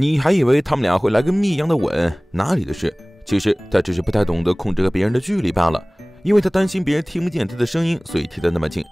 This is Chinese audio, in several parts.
你还以为他们俩会来个蜜一样的吻？哪里的事？其实他只是不太懂得控制和别人的距离罢了，因为他担心别人听不见他的声音，所以贴得那么近。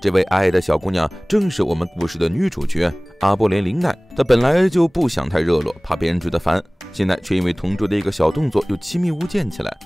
这位矮矮的小姑娘正是我们故事的女主角阿波连林奈。她本来就不想太热络，怕别人觉得烦，现在却因为同桌的一个小动作又亲密无间起来。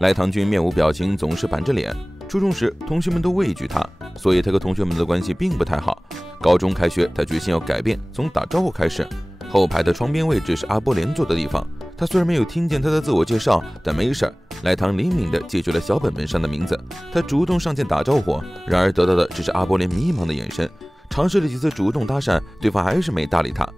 来堂君面无表情，总是板着脸。初中时，同学们都畏惧他，所以他和同学们的关系并不太好。高中开学，他决心要改变，从打招呼开始。后排的窗边位置是阿波连坐的地方。他虽然没有听见他的自我介绍，但没事儿。来唐灵敏地记住了小本本上的名字，他主动上前打招呼，然而得到的只是阿波连迷茫的眼神。尝试了几次主动搭讪，对方还是没搭理他。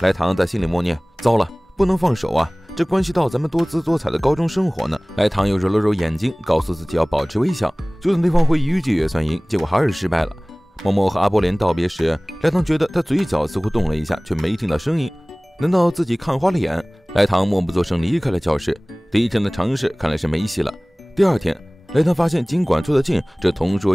来唐在心里默念：糟了，不能放手啊！这关系到咱们多姿多彩的高中生活呢。来唐又揉了揉眼睛，告诉自己要保持微笑，就算对方回一句也算赢。结果还是失败了。默默和阿波连道别时，来唐觉得他嘴角似乎动了一下，却没听到声音。难道自己看花了眼？莱唐默不作声离开了教室。第一天的尝试看来是没戏了。第二天，莱唐发现，尽管坐得近，这同桌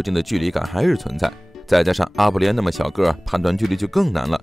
间的距离感还是存在。再加上阿波连那么小个，判断距离就更难了。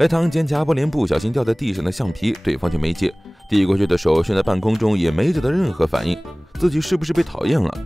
莱唐捡起阿波连不小心掉在地上的橡皮，对方却没接，递过去的手悬在半空中，也没得到任何反应。自己是不是被讨厌了？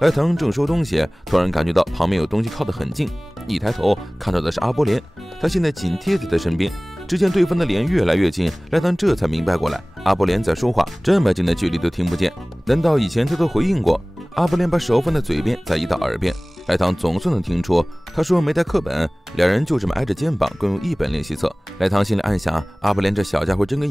莱唐正收东西，突然感觉到旁边有东西靠得很近，一抬头看到的是阿波连，他现在紧贴在他身边。只见对方的脸越来越近，莱唐这才明白过来，阿布连在说话，这么近的距离都听不见，难道以前他都回应过？阿布连把手放在嘴边，再移到耳边，莱唐总算能听出，他说没带课本，两人就这么挨着肩膀，共用一本练习册。莱唐心里暗想，阿布连这小家伙真跟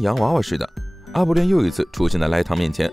洋娃娃似的。阿布连又一次出现在莱唐面前，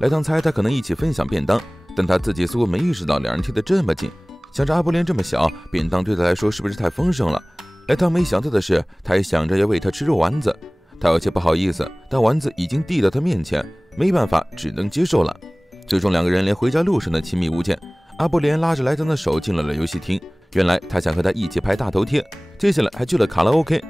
莱唐猜他可能一起分享便当，但他自己似乎没意识到两人贴得这么近，想着阿布连这么小，便当对他来说是不是太丰盛了？莱唐没想到的是，他还想着要喂他吃肉丸子，他有些不好意思，但丸子已经递到他面前，没办法，只能接受了。最终，两个人连回家路上的亲密无间。阿波连拉着莱唐的手进了了游戏厅，原来他想和他一起拍大头贴。接下来还去了卡拉 OK，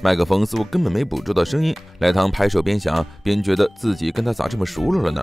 麦克风似乎根本没捕捉到声音。莱唐拍手边想边觉得自己跟他咋这么熟络了呢？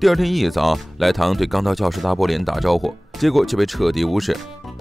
第二天一早，莱唐对刚到教室的阿波连打招呼，结果却被彻底无视。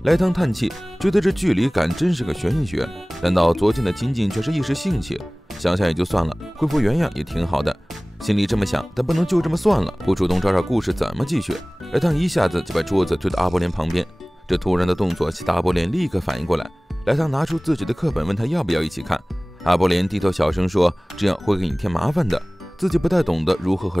莱汤叹气，觉得这距离感真是个玄学。难道昨天的亲近却是一时兴起？想想也就算了，恢复原样也挺好的。心里这么想，但不能就这么算了，不主动找找故事怎么继续？莱汤一下子就把桌子推到阿波连旁边。这突然的动作，气得阿波连立刻反应过来。莱汤拿出自己的课本，问他要不要一起看。阿波连低头小声说：“这样会给你添麻烦的。”自己不太懂得如何和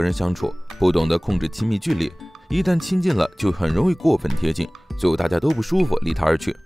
人相处，不懂得控制亲密距离。一旦亲近了，就很容易过分贴近，最后大家都不舒服，离他而去。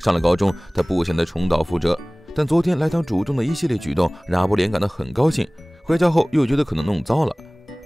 上了高中，他不想再重蹈覆辙，但昨天来堂主动的一系列举动让阿波连感到很高兴。回家后又觉得可能弄糟了。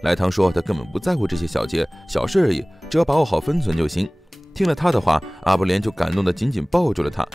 来堂说他根本不在乎这些小节小事而已，只要把握好分寸就行。听了他的话，阿波连就感动的紧紧抱住了他。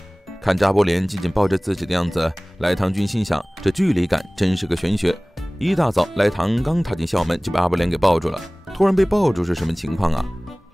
看着阿波连紧紧抱着自己的样子，来堂君心想：这距离感真是个玄学。一大早，来唐刚踏进校门就被阿波连给抱住了。突然被抱住是什么情况啊？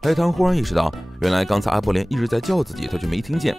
莱唐忽然意识到，原来刚才阿波连一直在叫自己，他却没听见。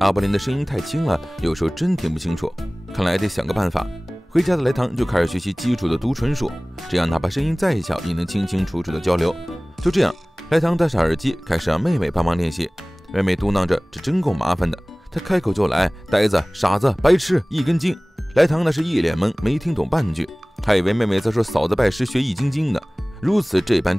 阿波连的声音太轻了，有时候真听不清楚。看来得想个办法。回家的莱唐就开始学习基础的读唇术，这样哪怕声音再小，也能清清楚楚的交流。就这样，莱唐戴上耳机，开始让妹妹帮忙练习。妹妹嘟囔着：“这真够麻烦的。”她开口就来：“呆子、傻子、白痴、一根筋。”莱唐那是一脸懵，没听懂半句，还以为妹妹在说嫂子拜师学易筋经呢。如此这般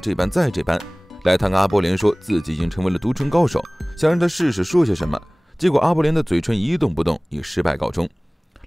这般再这般，莱唐跟阿波连说自己已经成为了独唇高手，想让他试试说些什么。结果阿波连的嘴唇一动不动，以失败告终。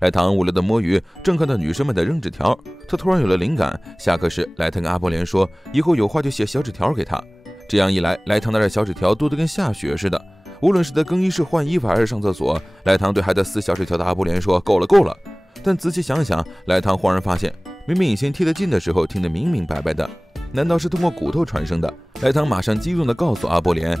莱唐无聊的摸鱼，正看到女生们在扔纸条，他突然有了灵感。下课时，莱唐跟阿波连说，以后有话就写小纸条给他。这样一来，莱唐那小纸条多得跟下雪似的。无论是在更衣室换衣服，还是上厕所，莱唐对还在撕小纸条的阿波连说：“够了，够了。”但仔细想想，莱唐忽然发现，明明以前贴得近的时候听得明明白白的。难道是通过骨头传声的？莱唐马上激动地告诉阿波连：“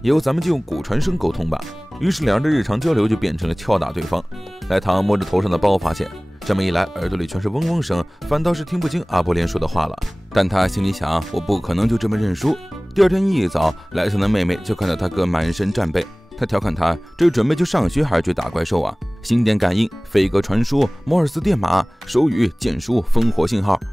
以后咱们就用骨传声沟通吧。”于是两人的日常交流就变成了敲打对方。莱唐摸着头上的包，发现这么一来，耳朵里全是嗡嗡声，反倒是听不清阿波连说的话了。但他心里想：“我不可能就这么认输。”第二天一早，莱唐的妹妹就看到他哥满身战备，他调侃他：“这准备去上学还是去打怪兽啊？心电感应、飞鸽传书、摩尔斯电码、手语、简书、烽火信号。”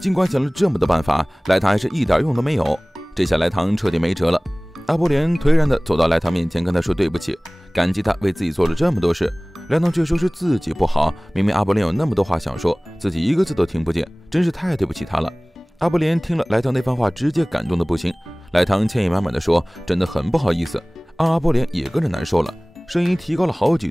尽管想了这么多办法，莱唐还是一点用都没有。这下莱唐彻底没辙了。阿波连颓然地走到莱唐面前，跟他说对不起，感激他为自己做了这么多事。莱唐却说是自己不好，明明阿波连有那么多话想说，自己一个字都听不见，真是太对不起他了。阿波连听了莱唐那番话，直接感动的不行。莱唐歉意满满的说：“真的很不好意思。”阿波连也跟着难受了，声音提高了好几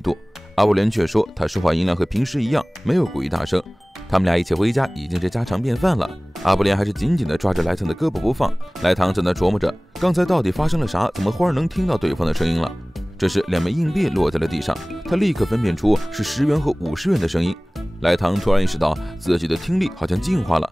度。阿波连却说他说话音量和平时一样，没有故意大声。他们俩一起回家已经是家常便饭了。阿波连还是紧紧地抓着莱唐的胳膊不放。莱唐正在琢磨着，刚才到底发生了啥？怎么忽然能听到对方的声音了？这时，两枚硬币落在了地上，他立刻分辨出是十元和五十元的声音。莱唐突然意识到自己的听力好像进化了。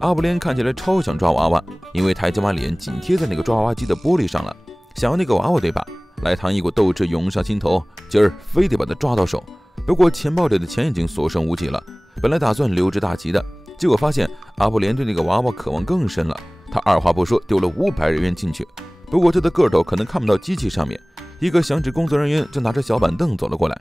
阿布连看起来超想抓娃娃，因为他已经把脸紧贴在那个抓娃娃机的玻璃上了，想要那个娃娃，对吧？莱唐一股斗志涌上心头，今儿非得把他抓到手。不过钱包里的钱已经所剩无几了，本来打算溜之大吉的，结果发现阿布连对那个娃娃渴望更深了。他二话不说丢了五百日元进去。不过他的个头可能看不到机器上面。一个响指工作人员正拿着小板凳走了过来。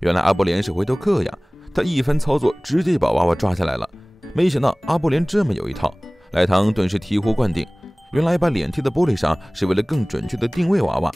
原来阿布连是回头客呀！他一番操作，直接把娃娃抓下来了。没想到阿布连这么有一套，莱唐顿时醍醐灌顶。原来把脸贴在玻璃上是为了更准确的定位娃娃。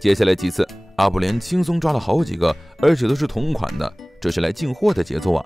接下来几次，阿波连轻松抓了好几个，而且都是同款的，这是来进货的节奏啊！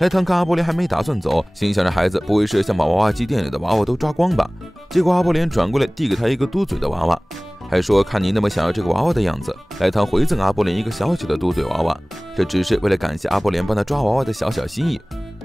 莱唐看阿波连还没打算走，心想这孩子不会是想把娃娃机店里的娃娃都抓光吧？结果阿波连转过来递给他一个嘟嘴的娃娃。还说看你那么想要这个娃娃的样子，莱唐回赠阿波连一个小小的嘟嘴娃娃，这只是为了感谢阿波连帮他抓娃娃的小小心意。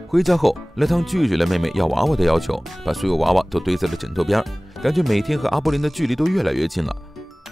回家后，莱唐拒绝了妹妹要娃娃的要求，把所有娃娃都堆在了枕头边，感觉每天和阿波连的距离都越来越近了。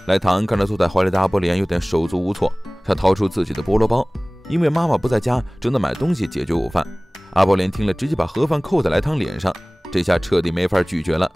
莱唐看着坐在怀里的阿波连，有点手足无措。他掏出自己的菠萝包，因为妈妈不在家，正在买东西解决午饭。阿波连听了，直接把盒饭扣在莱唐脸上，这下彻底没法拒绝了。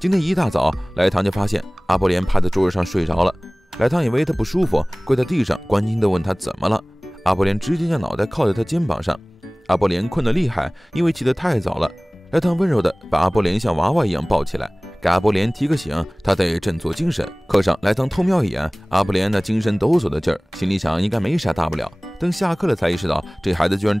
今天一大早，莱唐就发现阿波连趴在桌子上睡着了。莱唐以为他不舒服，跪在地上，关心地问他怎么了。阿波连直接将脑袋靠在他肩膀上。阿波连困得厉害，因为起得太早了。莱唐温柔地把阿波连像娃娃一样抱起来，给阿波连提个醒，他得振作精神。课上，莱唐偷瞄一眼阿波连那精神抖擞的劲儿，心里想应该没啥大不了。等下课了，才意识到这孩子居然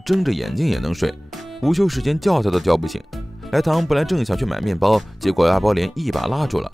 睁着眼睛也能睡。午休时间叫他都叫不醒。莱唐本来正想去买面包，结果阿波连一把拉住了。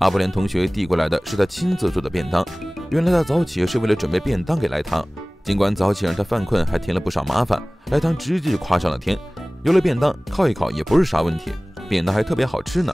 阿波连同学递过来的是他亲自做的便当。原来他早起是为了准备便当给莱唐。尽管早起让他犯困，还添了不少麻烦，莱唐直接就夸上了天。有了便当，靠一靠也不是啥问题，便当还特别好吃呢。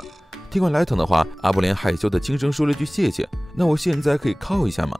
听完莱唐的话，阿布连害羞的轻声说了句谢谢。那我现在可以靠一下吗？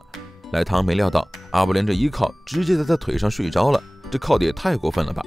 莱唐没料到阿布连这一靠，直接在他腿上睡着了。这靠的也太过分了吧！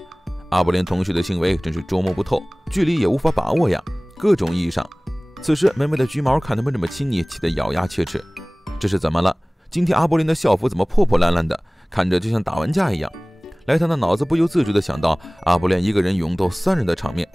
阿布连同学的行为真是捉摸不透，距离也无法把握呀。各种意义上，此时妹妹的橘毛看他们这么亲昵，气得咬牙切齿。这是怎么了？今天阿布连的校服怎么破破烂烂的，看着就像打完架一样。莱唐的脑子不由自主地想到阿布连一个人勇斗三人的场面。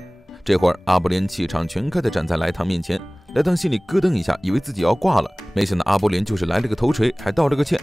这会儿阿波连气场全开地站在莱唐面前，莱唐心里咯噔一下，以为自己要挂了。没想到阿波连就是来了个头锤，还道了个歉。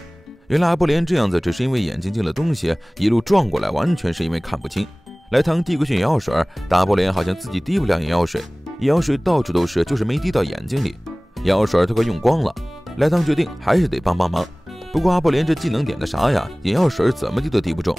原来阿波连这样子只是因为眼睛进了东西，一路撞过来，完全是因为看不清。莱唐递过去眼药水，大波连好像自己滴不了眼药水，眼药水到处都是，就是没滴到眼睛里，眼药水都快用光了。莱唐决定还是得帮帮忙，不过阿波连这技能点的啥呀？眼药水怎么滴都滴不中。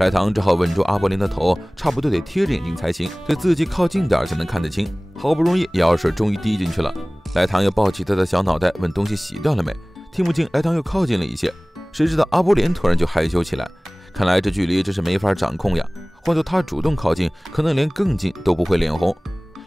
莱唐只好稳住阿波连的头，差不多得贴着眼睛才行，得自己靠近点才能看得清。好不容易眼药水终于滴进去了，莱唐又抱起他的小脑袋问东西洗掉了没？听不清，莱唐又靠近了一些，谁知道阿波连突然就害羞起来，看来这距离真是没法掌控呀。换做他主动靠近，可能连更近都不会脸红。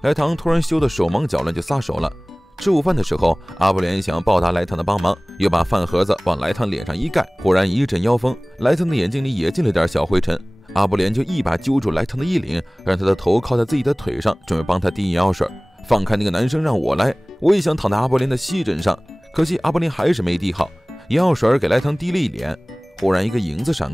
莱唐突然羞得手忙脚乱，就撒手了。吃午饭的时候，阿布连想报答莱唐的帮忙，又把饭盒子往莱唐脸上一盖，忽然一阵妖风，莱唐的眼睛里也进了点小灰尘。阿布连就一把揪住莱唐的衣领，让他的头靠在自己的腿上，准备帮他滴眼药水。放开那个男生，让我来！我也想躺在阿布连的膝枕上，可惜阿布连还是没滴好，眼药水给莱唐滴了一脸。忽然，一个影子闪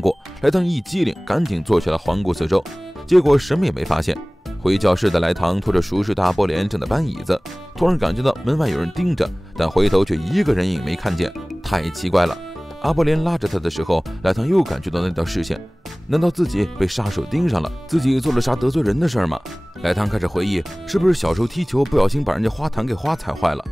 过，莱唐一激灵，赶紧坐起来环顾四周，结果什么也没发现。回教室的莱唐拖着熟睡的阿波连正在搬椅子，突然感觉到门外有人盯着，但回头却一个人影没看见，太奇怪了。阿波连拉着他的时候，莱唐又感觉到那道视线，难道自己被杀手盯上了？自己做了啥得罪人的事儿吗？莱唐开始回忆，是不是小时候踢球不小心把人家花坛给花踩坏了，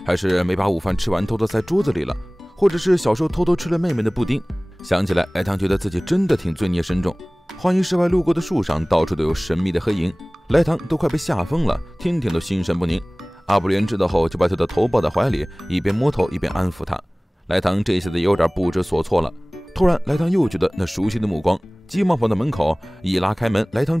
还是没把午饭吃完偷偷塞桌子里了，或者是小时候偷偷吃了妹妹的布丁？想起来，莱唐觉得自己真的挺罪孽深重。花园室外路过的树上，到处都有神秘的黑影，莱唐都快被吓疯了，天天都心神不宁。阿布连知道后，就把他的头抱在怀里，一边摸头一边安抚他。莱唐这下子有点不知所措了。突然，莱唐又觉得那熟悉的目光，急忙跑到门口，一拉开门，莱唐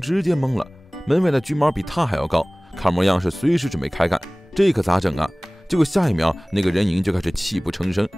直接懵了。门外的橘猫比他还要高，看模样是随时准备开干，这可咋整啊？结果下一秒，那个人影就开始泣不成声。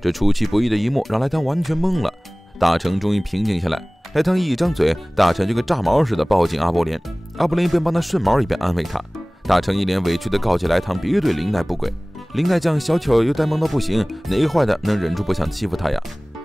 这出其不意的一幕让莱唐完全懵了。大成终于平静下来，莱唐一张嘴，大成就跟炸毛似的抱紧阿波连，阿波连一边帮他顺毛，一边安慰他。大成一脸委屈地告诫莱唐别对林奈不轨。林奈将小巧又呆萌到不行，哪坏的能忍住不想欺负他呀？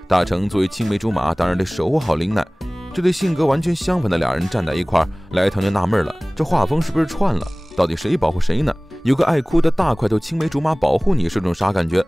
大成作为青梅竹马，当然得守护好林奈。这对性格完全相反的俩人站在一块儿，莱唐就纳闷了，这画风是不是串了？到底谁保护谁呢？有个爱哭的大块头青梅竹马保护你是种啥感觉？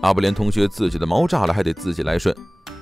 阿布连同学自己的毛炸了还得自己来顺。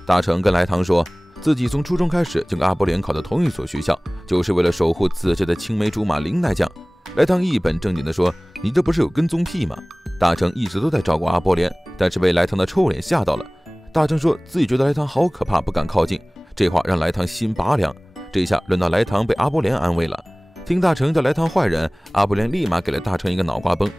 大成跟莱唐说自己从初中开始就跟阿波连考的同一所学校，就是为了守护自己的青梅竹马林奈酱。莱唐一本正经地说：“你这不是有跟踪癖吗？”大成一直都在照顾阿波连，但是被莱唐的臭脸吓到了。大成说自己觉得莱唐好可怕，不敢靠近。这话让莱唐心拔凉。这下轮到莱唐被阿波连安慰了。听大成叫莱唐坏人，阿波连立马给了大成一个脑瓜崩，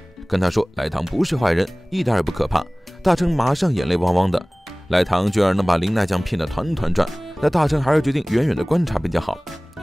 跟他说莱唐不是坏人，一点也不可怕。大成马上眼泪汪汪的。莱唐居然能把林奈酱骗得团团转，那大成还是决定远远的观察比较好。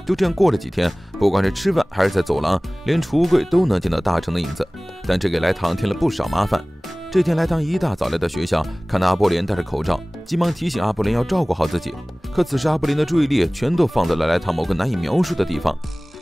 就这样过了几天，不管是吃饭还是在走廊，连橱柜都能见到大成的影子。但这给莱唐添了不少麻烦。这天，莱唐一大早来到学校，看到阿波连戴着口罩，急忙提醒阿波连要照顾好自己。可此时，阿波连的注意力全都放在了莱唐某个难以描述的地方。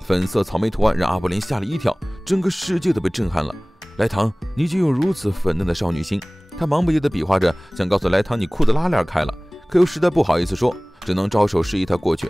粉色草莓图案让阿波连吓了一跳，整个世界都被震撼了。莱唐，你竟有如此粉嫩的少女心？他忙不迭地比划着，想告诉莱唐你裤子拉链开了，可又实在不好意思说，只能招手示意他过去。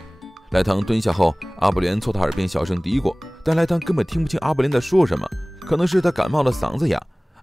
莱唐蹲下后，阿布连凑他耳边小声嘀咕，但莱唐根本听不清阿布连在说什么，可能是他感冒了，嗓子哑。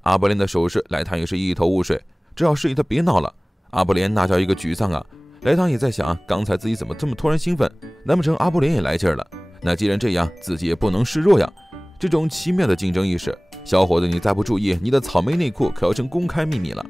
阿布连的手势，莱唐也是一头雾水，只好示意他别闹了。阿布连那叫一个沮丧啊！莱唐也在想，刚才自己怎么这么突然兴奋？难不成阿布连也来劲了？那既然这样，自己也不能示弱呀！这种奇妙的竞争意识，小伙子，你再不注意，你的草莓内裤可要成公开秘密了。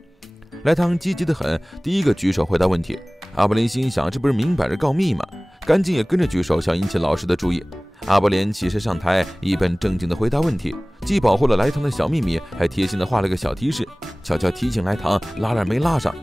莱唐积极的很，第一个举手回答问题。阿布林心想，这不是明摆着告密吗？赶紧也跟着举手，想引起老师的注意。阿布林起身上台，一本正经地回答问题，既保护了莱唐的小秘密，还贴心地画了个小提示，悄悄提醒莱唐拉链没拉上。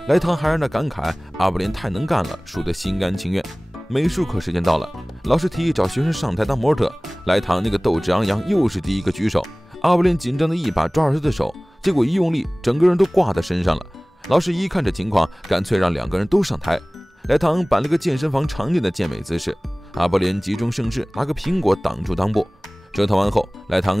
莱唐还让他感慨阿布林太能干了，输得心甘情愿。美术课时间到了，老师提议找学生上台当模特，莱唐那个斗志昂扬，又是第一个举手。阿布林紧张的一把抓住他的手，结果一用力，整个人都挂在身上了。老师一看这情况，干脆让两个人都上台。莱唐摆了个健身房常见的健美姿势。阿布连急中生智，拿个苹果挡住裆部。折腾完后，莱唐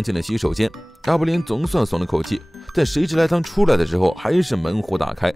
进了洗手间。阿布连总算松了口气，但谁知莱唐出来的时候，还是门户大开。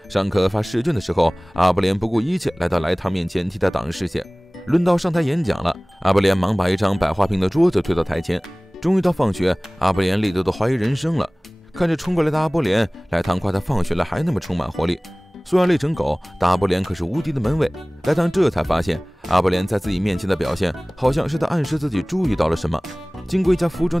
上课发试卷的时候，阿布连不顾一切来到莱唐面前替他挡视线。轮到上台演讲了，阿布连忙把一张摆花瓶的桌子推到台前。终于到放学，阿布连累得都怀疑人生了。看着冲过来的阿波连，莱唐夸他放学了还那么充满活力。虽然累成狗，但阿波连可是无敌的门卫。莱唐这才发现，阿波连在自己面前的表现，好像是在暗示自己注意到了什么。经过一家服装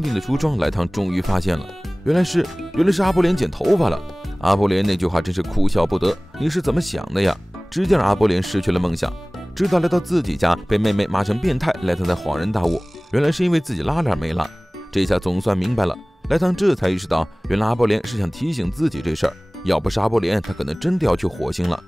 店的橱窗，莱唐终于发现了，原来是原来是阿波连剪头发了。阿波连那句话真是哭笑不得。你是怎么想的呀？直接让阿波连失去了梦想。直到来到自己家，被妹妹骂成变态，莱唐才恍然大悟，原来是因为自己拉链没拉。这下总算明白了。莱唐这才意识到，原来阿波连是想提醒自己这事儿。要不是阿波连，他可能真的要去火星了。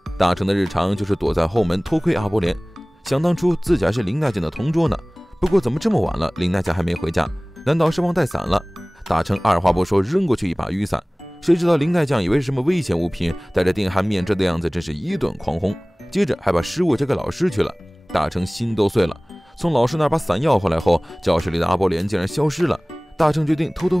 大成的日常就是躲在后门偷窥阿波连。想当初自己还是林奈酱的同桌呢。不过怎么这么晚了，林奈酱还没回家？难道是忘带伞了？大成二话不说扔过去一把雨伞。谁知道林大将以为是什么危险物品，带着电焊面罩的样子，真是一顿狂轰。接着还把失物交给老师去了。大成心都碎了。从老师那把伞要回来后，教室里的阿波连竟然消失了。大成决定偷偷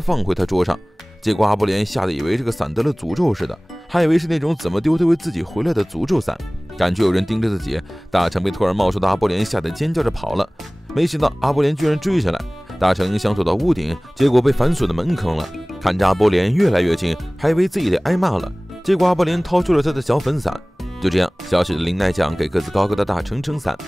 放回他桌上。结果阿波连吓得以为这个伞得了诅咒似的，还以为是那种怎么丢都为自己回来的诅咒伞，感觉有人盯着自己。大成被突然冒出的阿波连吓得尖叫着跑了，没想到阿波连居然追下来。大成想躲到屋顶，结果被反锁的门坑了。看着阿波连越来越近，还以为自己得挨骂了。结果阿波连掏出了他的小粉伞。就这样，小小的林奈酱给个子高高的大成撑伞。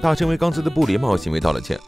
大成为刚才的不礼貌行为道了歉，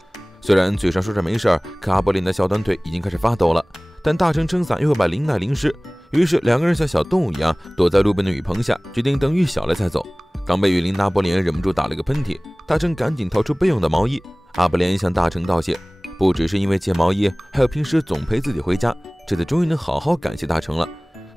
虽然嘴上说着没事儿，可阿波连的小短腿已经开始发抖了。但大成撑伞又会把林奈淋湿，于是两个人像小动物一样躲在路边的雨棚下，决定等雨小了再走。刚被雨淋阿波连忍不住打了个喷嚏，大成赶紧掏出备用的毛衣。阿波连向大成道谢，不只是因为借毛衣，还有平时总陪自己回家，这次终于能好好感谢大成了。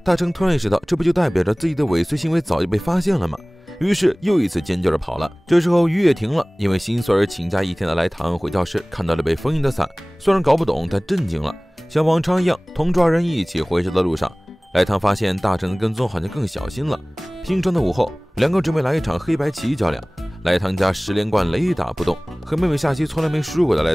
大成突然意识到，这不就代表着自己的尾随行为早就被发现了吗？于是又一次尖叫着跑了。这时候雨也停了，因为心碎而请假一天的莱唐回教室，看到了被封印的伞，虽然搞不懂，但震惊了。像往常一样，同抓人一起回家的路上，莱唐发现大成的跟踪好像更小心了。平常的午后，两个准备来一场黑白棋较量。莱唐家十连冠雷打不动，和妹妹下棋从来没输过的莱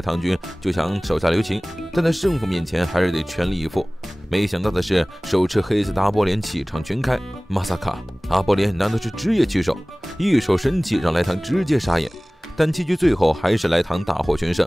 唐军就想手下留情，但在胜负面前还是得全力以赴。没想到的是，手持黑色的阿波连气场全开，马萨卡！阿波连难道是职业棋手？一手神棋让莱唐直接傻眼。但棋局最后还是莱唐大获全胜。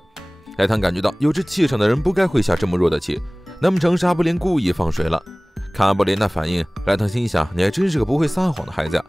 莱唐感觉到有这气场的人不该会下这么弱的棋，难不成是阿波连故意放水了？看阿波连那反应，莱唐心想：你还真是个不会撒谎的孩子呀。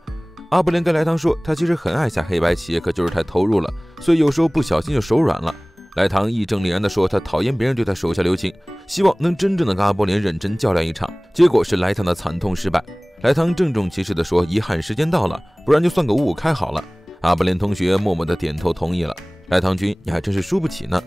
阿布连跟莱唐说，他其实很爱下黑白棋，可就是太投入了，所以有时候不小心就手软了。莱唐义正言然地说，他讨厌别人对他手下留情，希望能真正的跟阿波连认真较量一场。结果是莱唐的惨痛失败。莱唐郑重其事地说，遗憾时间到了，不然就算个五五开好了。阿波连同学默默的点头同意了。莱唐君，你还真是输不起呢。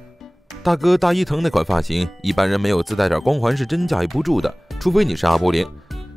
大哥大伊藤那款发型，一般人没有自带点光环是真驾驭不住的，除非你是阿波连。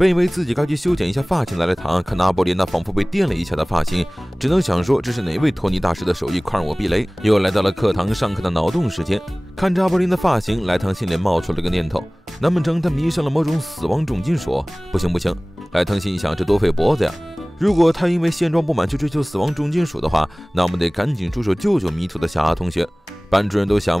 本以为自己该去修剪一下发型的莱唐，看到阿波连那仿佛被电了一下的发型，只能想说这是哪位托尼大师的手艺快让我避雷。又来到了课堂上课的脑洞时间，看着阿波连的发型，莱唐心里冒出了个念头：难不成他迷上了某种死亡重金属？不行不行！莱唐心想，这多费脖子呀！如果他因为现状不满去追求死亡重金属的话，那我们得赶紧出手救救迷途的小阿同学。班主任都想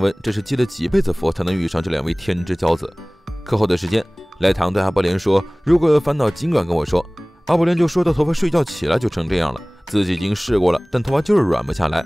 问，这是积了几辈子福才能遇上这两位天之骄子？课后的时间。莱唐对阿波连说：“如果有烦恼，尽管跟我说。”阿波连就说到：“头发睡觉起来就成这样了，自己已经试过了，但头发就是软不下来。”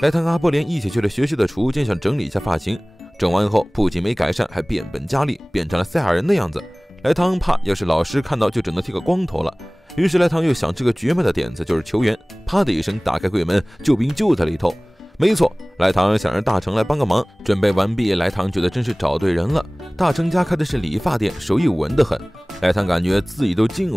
莱唐和阿波连一起去了学校的储物间，想整理一下发型。整完后，不仅没改善，还变本加厉，变成了赛亚人的样子。莱唐怕要是老师看到，就只能剃个光头了。于是莱唐又想这个绝妙的点子，就是求援。啪的一声，打开柜门，救兵就在里头。没错，莱唐想让大成来帮个忙。准备完毕，莱唐觉得真是找对人了。大成家开的是理发店，手艺稳得很。莱唐感觉自己都进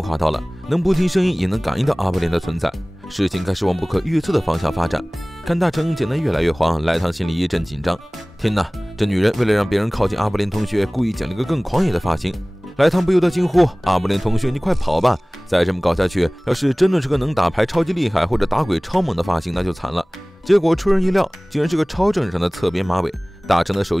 化到了，能不听声音也能感应到阿波连的存在。事情开始往不可预测的方向发展。看大成剪得越来越黄，莱唐心里一阵紧张。天哪，这女人为了让别人靠近阿波连同学，故意剪了个更狂野的发型。莱唐不由得惊呼：“阿波连同学，你快跑吧！再这么搞下去，要是真的是个能打牌超级厉害或者打鬼超猛的发型，那就惨了。”结果出人意料，竟然是个超正常的侧边马尾。大成的手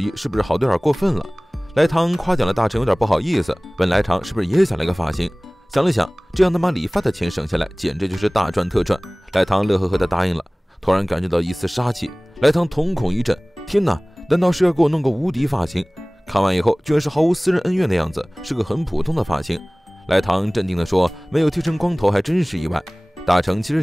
艺是不是好的有点过分了？来唐夸奖了大成，有点不好意思，问来唐是不是也想来个发型？想了想，这样能把理发的钱省下来，简直就是大赚特赚。来唐乐呵呵的答应了。突然感觉到一丝杀气，来唐瞳孔一震，天哪，难道是要给我弄个无敌发型？看完以后，居然是毫无私人恩怨的样子，是个很普通的发型。来唐镇定地说：“没有剃成光头，还真是意外。”大成其实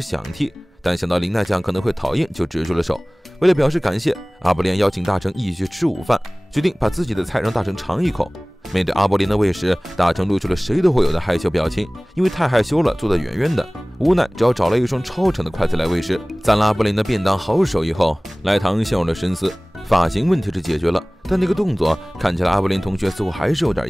想剃。但想到林大将可能会讨厌，就止住了手。为了表示感谢，阿波连邀请大成一起去吃午饭，决定把自己的菜让大成尝一口。面对阿波连的喂食，大成露出了谁都会有的害羞表情，因为太害羞了，坐得远远的。无奈，只好找了一双超长的筷子来喂食。赞了阿波连的便当好手艺后，莱唐陷入了深思。发型问题是解决了，但那个动作看起来阿波连同学似乎还是有点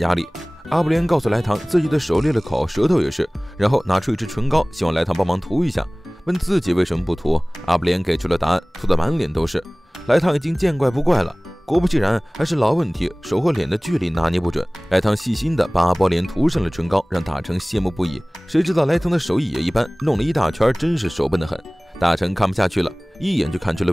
压力。阿布连告诉莱唐，自己的手裂了口，舌头也是，然后拿出一支唇膏，希望莱唐帮忙涂一下。问自己为什么不涂，阿布连给出了答案，涂得满脸都是。莱唐已经见怪不怪了，果不其然，还是老问题，手和脸的距离拿捏不准。莱唐细心的把阿波连涂上了唇膏，让大成羡慕不已。谁知道莱唐的手艺也一般，弄了一大圈，真是手笨得很。大成看不下去了，一眼就看出了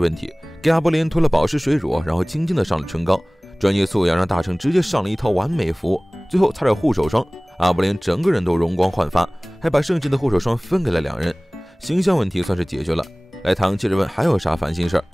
问题，给阿波连涂了保湿水乳，然后轻轻的上了唇膏。专业素养让大成直接上了一套完美服，最后擦点护手霜，阿布连整个人都容光焕发，还把剩下的护手霜分给了两人。形象问题算是解决了。莱唐接着问：“还有啥烦心事儿？”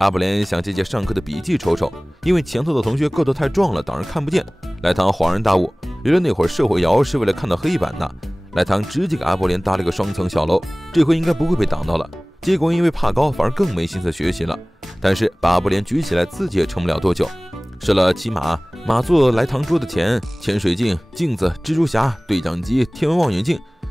阿布连想借借上课的笔记瞅瞅，因为前头的同学个头太壮了，挡人看不见。莱唐恍然大悟，原来那会儿社会摇是为了看到黑板的。莱唐直接给阿布连搭了个双层小楼，这回应该不会被挡到了。结果因为怕高，反而更没心思学习了。但是把阿布连举起来，自己也撑不了多久。试了骑马、马座、来堂桌的钱、潜水镜、镜子、蜘蛛侠、对讲机、天文望远镜，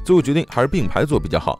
最后决定还是并排坐比较好。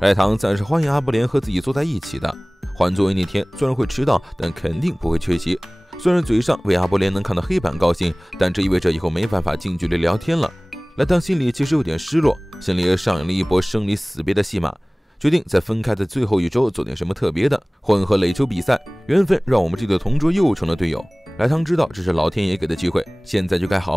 莱唐暂时欢迎阿布连和自己坐在一起的。换座位那天，虽然会迟到，但肯定不会缺席。虽然嘴上为阿布连能看到黑板高兴，但这意味着以后没办法近距离聊天了。莱唐心里其实有点失落，心里也上演了一波生离死别的戏码，决定在分开的最后一周做点什么特别的。混合垒球比赛，缘分让我们这对同桌又成了队友。莱唐知道这是老天爷给的机会，现在就该好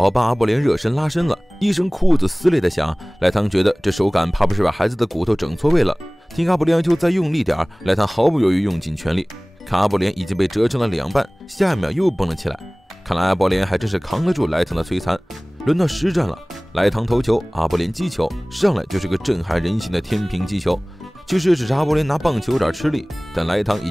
好帮阿波连热身拉伸了。一声裤子撕裂的响，莱唐觉得这手感怕不是把孩子的骨头整错位了。听阿布连要求再用力点，莱唐毫不犹豫用尽全力。看阿布连已经被折成了两半，下一秒又蹦了起来。看来阿波连还真是扛得住莱唐的摧残。轮到实战了，莱唐投球，阿波连击球，上来就是个震撼人心的天平击球。其实只是阿波连拿棒球有点吃力，但莱唐已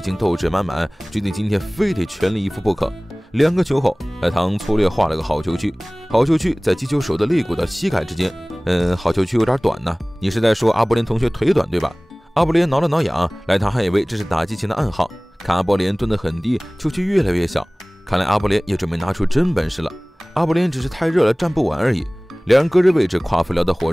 经斗志满满，决定今天非得全力以赴不可。两个球后，莱唐粗略画了个好球区，好球区在击球手的肋骨到膝盖之间。嗯，好球区有点短呢。你是在说阿波连同学腿短对吧？阿波连挠了挠痒，莱唐还以为这是打击前的暗号。看阿波连蹲得很低，球区越来越小，看来阿波连也准备拿出真本事了。阿波连只是太热了，站不稳而已。两人隔着位置，夸父聊得火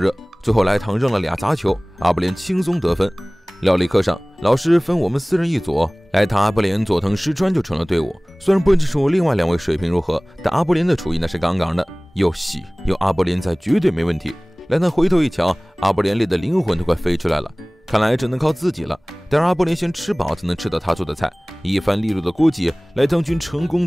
热。最后莱唐扔了俩砸球，阿波连轻松得分。料理课上，老师分我们四人一组，莱唐、阿波连、佐藤、石川就成了队伍。虽然不清楚另外两位水平如何，但阿波连的厨艺那是杠杠的。有戏，有阿波连在，绝对没问题。莱唐回头一瞧，阿波连累的灵魂都快飞出来了。看来只能靠自己了。得让阿波连先吃饱，才能吃到他做的菜。一番利落的估计，莱唐君成功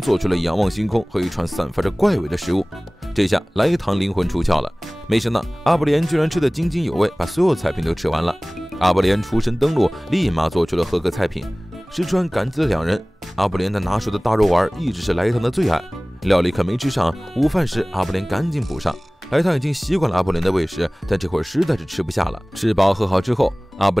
做出了仰望星空和一串散发着怪味的食物。这下莱唐灵魂出窍了。没想到阿波连居然吃得津津有味，把所有菜品都吃完了。阿布连出身登陆，立马做出了合格菜品。石川感激了两人。阿布连的拿手的大肉丸一直是莱唐的最爱。料理可没吃上，午饭时阿布连赶紧补上。莱唐已经习惯了阿布连的喂食，但这会儿实在是吃不下了。吃饱喝好之后，阿布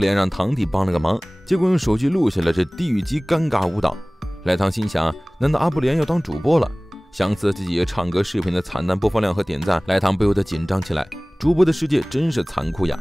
连让堂弟帮了个忙，结果用手机录下了这地狱级尴尬舞蹈。莱唐心想：难道阿布连要当主播了？想起自己唱歌视频的惨淡播放量和点赞，莱唐不由得紧张起来。主播的世界真是残酷呀！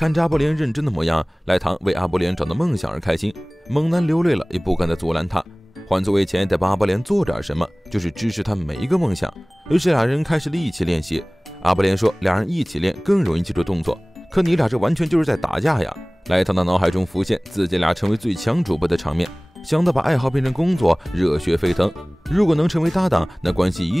看着阿波连认真的模样，莱唐为阿波连找到梦想而开心。猛男流泪了，也不敢再阻拦他。换座位前得帮阿波连做点什么，就是支持他每一个梦想。于是俩人开始了一起练习。阿波连说，俩人一起练更容易记住动作。可你俩这完全就是在打架呀！莱唐的脑海中浮现自己俩成为最强主播的场面，想到把爱好变成工作，热血沸腾。如果能成为搭档，那关系一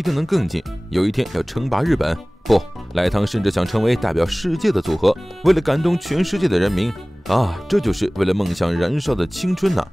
定能更近。有一天要称霸日本。不，莱唐甚至想成为代表世界的组合，为了感动全世界的人民啊！这就是为了梦想燃烧的青春呐！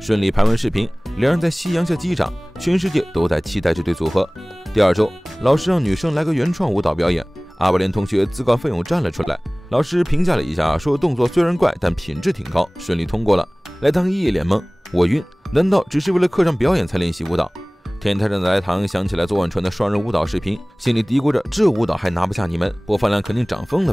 顺利拍完视频，两人在夕阳下击掌，全世界都在期待这对组合。第二周，老师让女生来个原创舞蹈表演，阿波连同学自告奋勇站了出来。老师评价了一下，说动作虽然怪，但品质挺高，顺利通过了。莱唐一脸懵，我晕，难道只是为了课上表演才练习舞蹈？天台上的莱唐想起来昨晚传的双人舞蹈视频，心里嘀咕着：这舞蹈还拿不下你们，播放量肯定涨疯了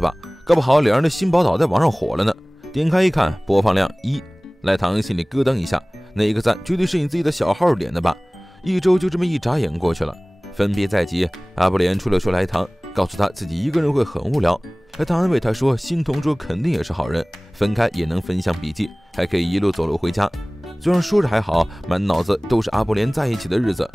吧？搞不好两人的新宝岛在网上火了呢。点开一看，播放量一，来唐心里咯噔一下，那个赞绝对是你自己的小号点的吧？一周就这么一眨眼过去了，分别在即，阿布连出了说莱唐，告诉他自己一个人会很无聊。莱唐安慰他说，新同桌肯定也是好人，分开也能分享笔记，还可以一路走路回家。虽然说着还好，满脑子都是阿波连在一起的日子，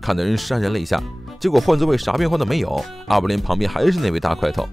看得人潸然泪下。结果换座位啥变化都没有，阿波连旁边还是那位大块头。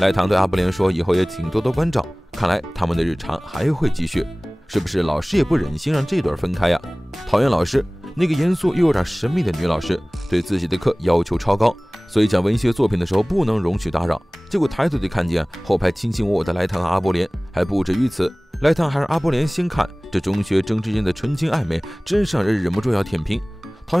莱唐对阿波连说：“以后也请多多关照。”看来他们的日常还会继续。是不是老师也不忍心让这对分开呀？讨厌老师，那个严肃又有点神秘的女老师，对自己的课要求超高，所以讲文学作品的时候不能容许打扰。结果抬头就看见后排卿卿我我的莱唐和阿波连，还不止于此。莱唐还让阿波连先看，这中学生之间的纯情暧昧，真是让人忍不住要舔屏。讨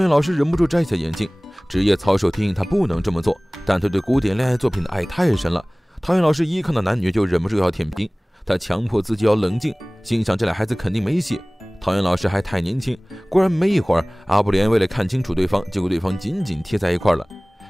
厌老师忍不住摘下眼镜，职业操守提醒他不能这么做，但他对古典恋爱作品的爱太深了。讨厌老师一看到男女就忍不住要舔屏，他强迫自己要冷静，心想这俩孩子肯定没戏。讨厌老师还太年轻，果然没一会儿，阿波连为了看清楚对方，结果对方紧紧贴在一块了。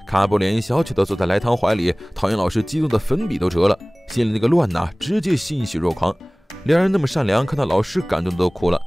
卡布连小巧的坐在莱唐怀里，讨厌老师激动的粉笔都折了，心里那个乱呐，直接欣喜若狂。两人那么善良，看到老师感动的都哭了。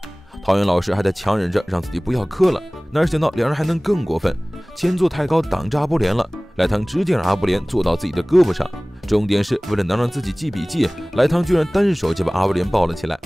讨厌老师还在强忍着让自己不要磕了，哪想到两人还能更过分，前座太高挡着阿波连了。莱汤直接让阿波连坐到自己的胳膊上，重点是为了能让自己记笔记，莱汤居然单手就把阿波连抱了起来。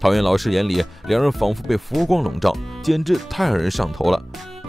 讨厌老师眼里，两人仿佛被佛光笼罩，简直太让人上头了。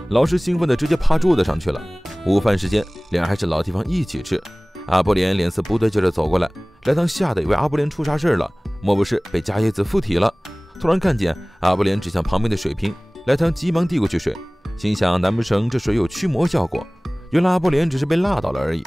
老师兴奋的直接趴桌子上去了。午饭时间，两人还是老地方一起吃。阿波连脸色不对劲的走过来，莱唐吓得以为阿波连出啥事了。莫不是被加叶子附体了？突然看见阿波连指向旁边的水瓶，莱唐急忙递过去水，心想难不成这水有驱魔效果？原来阿波连只是被辣到了而已。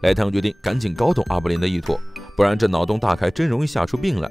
莱唐决定赶紧搞懂阿波连的意图，不然这脑洞大开真容易吓出病来。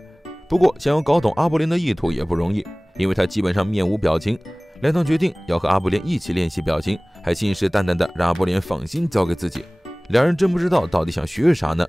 不过想要搞懂阿波连的意图也不容易，因为他基本上面无表情。莱唐决定要和阿波连一起练习表情，还信誓旦旦的让阿波连放心交给自己。两人真不知道到底想学啥呢。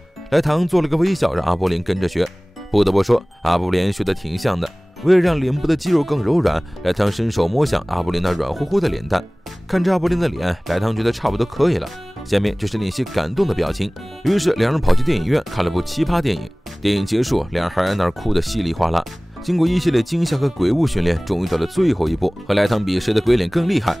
莱唐做了个微笑，让阿波林跟着学。不得不说，阿布林学的挺像的。为了让脸部的肌肉更柔软，莱唐伸手摸向阿布林那软乎乎的脸蛋。看着阿布林的脸，莱唐觉得差不多可以了。下面就是练习感动的表情。于是两人跑去电影院看了部奇葩电影。电影结束，两人还在那儿哭得稀里哗啦。经过一系列惊吓和鬼物训练，终于到了最后一步，和莱唐比谁的鬼脸更厉害。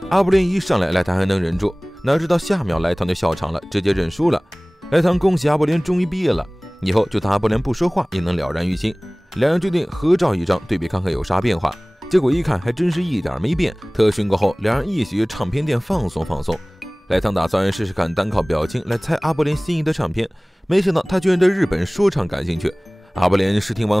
阿布连一上来，莱唐还能忍住，哪知道下秒莱唐就笑场了，直接认输了。莱唐恭喜阿布连终于毕业了，以后就当阿布连不说话也能了然于心。两人决定合照一张，对比看看有啥变化。结果一看，还真是一点没变。特训过后，两人一起去唱片店放松放松。莱唐打算试试看单靠表情来猜阿布连心仪的唱片，没想到他居然对日本说唱感兴趣。阿布连试听完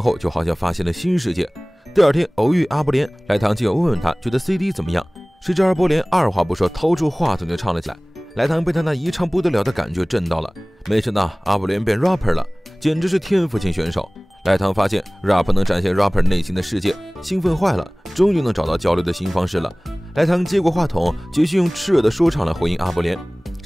后，就好像发现了新世界。第二天偶遇阿布连，莱唐就要问问他觉得 CD 怎么样。谁知阿布连二话不说，掏出话筒就唱了起来。莱唐被他那一唱不得了的感觉震到了，没想到阿布连变 rapper 了，简直是天赋型选手。莱唐发现 rap 能展现 rapper 内心的世界，兴奋坏了，终于能找到交流的新方式了。莱唐接过话筒，继续用炽热的说唱来回应阿布连。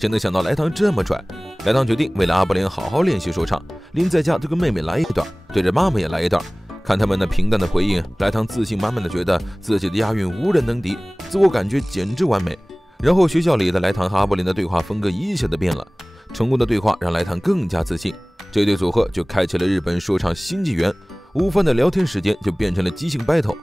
谁能想到莱唐这么拽？莱唐决定为了阿布连好好练习说唱，临在家都跟妹妹来一段，对着妈妈也来一段。看他们那平淡的回应，莱唐自信满满的觉得自己的押韵无人能敌，自我感觉简直完美。然后学校里的莱唐和阿布连的对话风格一下子变了，成功的对话让莱唐更加自信。这对组合就开启了日本说唱新纪元，午饭的聊天时间就变成了即兴 battle。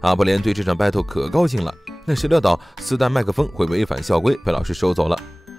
阿布连对这场 battle 可高兴了，那谁料到自带麦克风会违反校规，被老师收走了。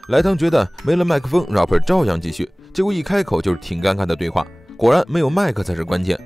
莱唐觉得没了麦克风，rapper 照样继续，结果一开口就是挺尴尬的对话。果然没有麦克才是关键。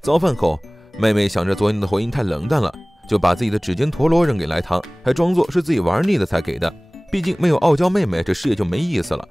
早饭后，妹妹想着昨天的回音太冷淡了，就把自己的指尖陀螺扔给莱唐，还装作是自己玩腻了才给的。毕竟没有傲娇妹妹，这事业就没意思了。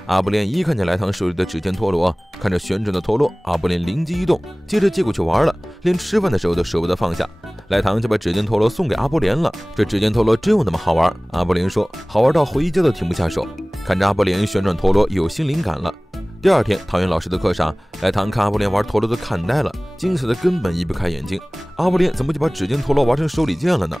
阿布连一看见莱唐手里的指尖陀螺，看着旋转的陀螺，阿布连灵机一动，接着借过去玩了，连吃饭的时候都舍不得放下。莱唐就把指尖陀螺送给阿布连了。这指尖陀螺真有那么好玩？阿布连说，好玩到回家都停不下手。看着阿布连旋转陀螺，有新灵感了。第二天，陶渊老师的课上，莱唐看阿布连玩陀螺都看呆了，惊喜的根本移不开眼睛。阿布连怎么就把指尖陀螺玩成手里剑了呢？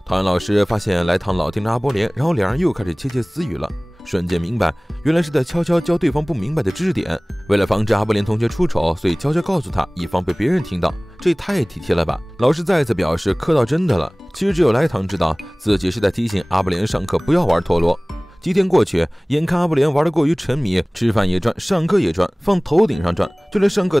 陶渊老师发现莱唐老盯着阿布连，然后两人又开始窃窃私语了。瞬间明白，原来是在悄悄教对方不明白的知识点。为了防止阿布连同学出丑，所以悄悄告诉他，以防被别人听到。这也太体贴了吧！老师再次表示，课到真的了。其实只有莱唐知道自己是在提醒阿布连上课不要玩陀螺。几天过去，眼看阿布连玩得过于沉迷，吃饭也转，上课也转，放头顶上转，就连上课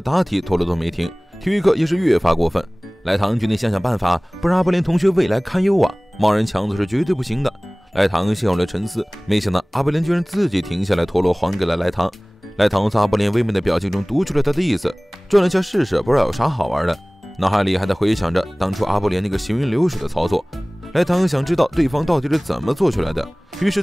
答题陀螺都没停。体育课也是越发过分。莱唐决定想想办法，不然阿布连同学未来堪忧啊！贸然抢走是绝对不行的。莱唐陷入了沉思，没想到阿布连居然自己停下来，陀螺还给了莱唐。莱唐从阿布连微妙的表情中读出了他的意思，转了下试试，不知道有啥好玩的。脑海里还在回想着当初阿布连那个行云流水的操作。莱唐想知道对方到底是怎么做出来的，于是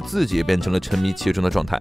自己也变成了沉迷其中的状态。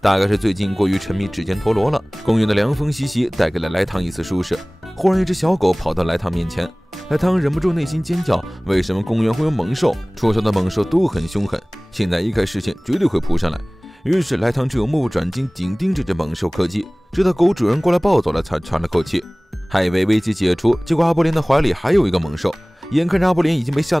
大概是最近过于沉迷指尖陀螺了。公园的凉风习习带给了莱唐一丝舒适。忽然，一只小狗跑到莱唐面前。莱唐忍不住内心尖叫：为什么公园会有猛兽？出生的猛兽都很凶狠，现在一开视线绝对会扑上来。于是莱唐只有目不转睛，紧盯着这猛兽柯基，直到狗主人过来抱走了，才喘了口气。还以为危机解除，结果阿布连的怀里还有一个猛兽。眼看着阿布连已经被吓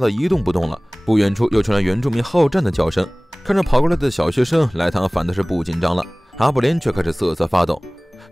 到一动不动了，不远处又传来原住民好战的叫声。看着跑过来的小学生，莱唐反倒是不紧张了，阿布连却开始瑟瑟发抖。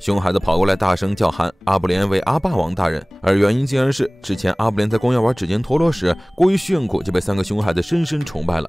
熊孩子跑过来，大声叫喊阿布连为阿霸王大人，而原因竟然是之前阿布连在公园玩指尖陀螺时过于炫酷，就被三个熊孩子深深崇拜了。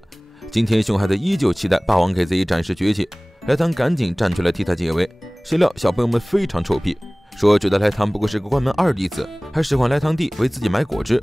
今天熊孩子依旧期待霸王给自己展示绝技，莱唐赶紧站出来替他解围。谁料小朋友们非常臭屁，说觉得莱唐不过是个关门二弟子，还使唤莱唐弟为自己买果汁。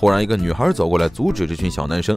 忽然一个女孩走过来阻止这群小男生，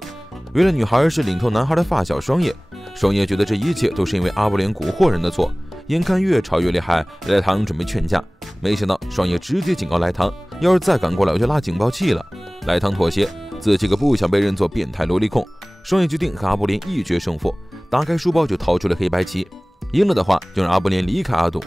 原来女孩是领头男孩的发小双叶。双叶觉得这一切都是因为阿布连蛊惑人的错。眼看越吵越厉害，莱唐准备劝架，没想到双叶直接警告莱唐，要是再敢过来，我就拉警报器了。莱唐妥协，自己可不想被认作变态萝莉控。双叶决定和阿布连一决胜负，打开书包就掏出了黑白棋，赢了的话就让阿布连离开阿杜。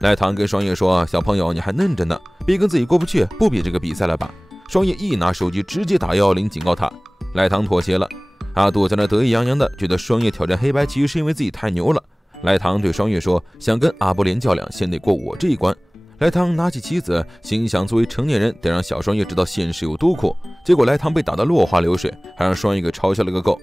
莱唐跟双叶说：“小朋友，你还嫩着呢，别跟自己过不去，不比这个比赛了吧？”双叶一拿手机直接打幺幺零警告他，莱唐妥协了。阿杜在那得意洋洋的，觉得双叶挑战黑白棋是因为自己太牛了。莱唐对双叶说：“想跟阿波连较量，先得过我这一关。”莱唐拿起棋子，心想：作为成年人，得让小双叶知道现实有多苦。结果莱唐被打得落花流水，还让双叶给嘲笑了个够。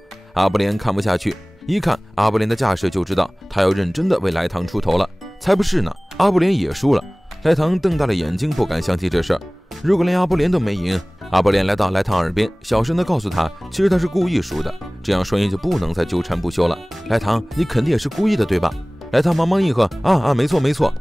阿波连看不下去，一看阿波连的架势，就知道他要认真的为莱唐出头了。才不是呢！阿波连也输了。莱唐瞪大了眼睛，不敢相信这事儿。如果连阿波连都没赢，阿波连来到莱唐耳边，小声的告诉他，其实他是故意输的，这样双叶就不能再纠缠不休了。莱唐，你肯定也是故意的，对吧？莱唐忙忙应和，啊啊，没错没错。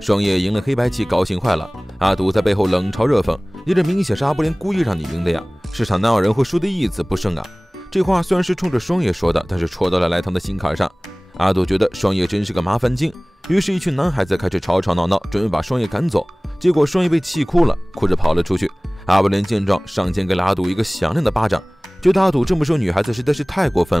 双叶赢了黑白棋，高兴坏了。阿杜在背后冷嘲热讽，你这明显是阿波连故意让你赢的呀，世上哪有人会输得一子不剩啊？这话虽然是冲着双叶说的，但是戳到了莱唐的心坎上。阿杜觉得双叶真是个麻烦精，于是，一群男孩子开始吵吵闹闹，准备把双叶赶走。结果双叶被气哭了，哭着跑了出去。阿布连见状，上前给了阿杜一个响亮的巴掌，觉得阿杜这么说女孩子实在是太过分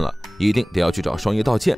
了，一定得要去找双叶道歉。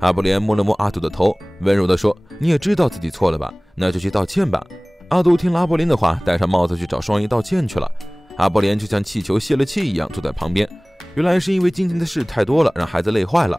阿布连摸了摸阿杜的头，温柔地说：“你也知道自己错了吧？那就去道歉吧。”阿杜听了阿布连的话，戴上帽子去找双叶道歉去了。阿布连就像气球泄了气一样坐在旁边。原来是因为今天的事太多了，让孩子累坏了。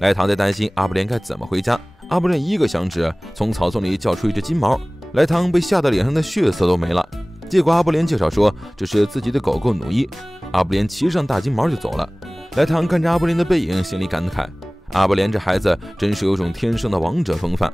莱唐在担心阿布连该怎么回家。阿布连一个响指，从草丛里叫出一只金毛。莱唐被吓得脸上的血色都没了。结果阿布连介绍说这是自己的狗狗努伊。阿布连骑上大金毛就走了。莱唐看着阿布连的背影，心里感慨：阿布连这孩子真是有种天生的王者风范。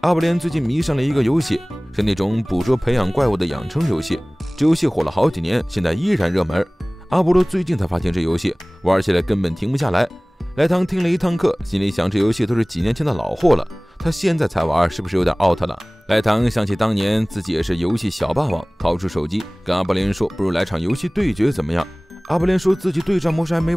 阿布连最近迷上了一个游戏，是那种捕捉培养怪物的养成游戏。这游戏火了好几年，现在依然热门。阿波罗最近才发现这游戏玩起来根本停不下来。莱唐听了一堂课，心里想这游戏都是几年前的老货了。他现在才玩，是不是有点 out 了？莱唐想起当年自己也是游戏小霸王，掏出手机跟阿波林说：“不如来场游戏对决怎么样？”阿波林说自己对战模式还没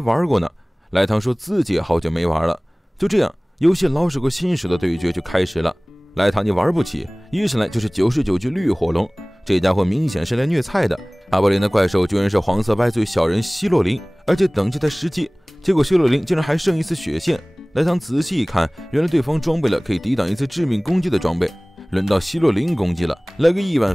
玩过呢。莱唐说自己也好久没玩了。就这样，游戏老手和新手的对决就开始了。莱唐你玩不起，一上来就是九十九级绿火龙，这家伙明显是来虐菜的。阿波林的怪兽居然是黄色歪嘴小人希洛林，而且等级才十级，结果希洛林竟然还剩一丝血线。莱唐仔细一看，原来对方装备了可以抵挡一次致命攻击的装备。轮到希洛林攻击了，来个亿万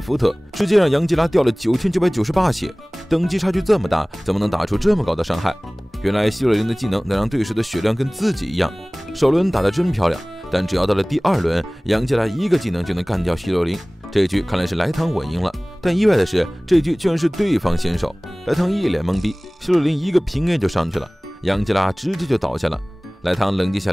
伏特，直接让杨吉拉掉了九千九百九十八血。等级差距这么大，怎么能打出这么高的伤害？原来希洛林的技能能让对手的血量跟自己一样。首轮打得真漂亮，但只要到了第二轮，杨吉拉一个技能就能干掉希洛林。这局看来是莱唐稳赢了，但意外的是，这局居然是对方先手。莱唐一脸懵逼，希洛林一个平 A 就上去了，杨吉拉直接就倒下了。莱唐冷静下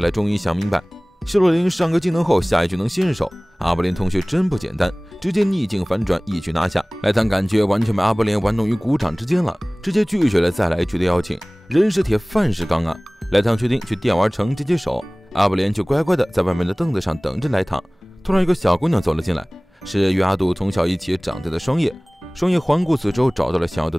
来，终于想明白，希洛林上个技能后，下一局能先手。阿布连同学真不简单，直接逆境反转，一举拿下。莱唐感觉完全被阿布连玩弄于股掌之间了，直接拒绝了再来一局的邀请。人是铁，饭是钢啊！莱唐决定去电玩城接接手，阿布连就乖乖的在外面的凳子上等着莱唐。突然，一个小姑娘走了进来，是与阿杜从小一起长大的双叶。双叶环顾四周，找到了想要的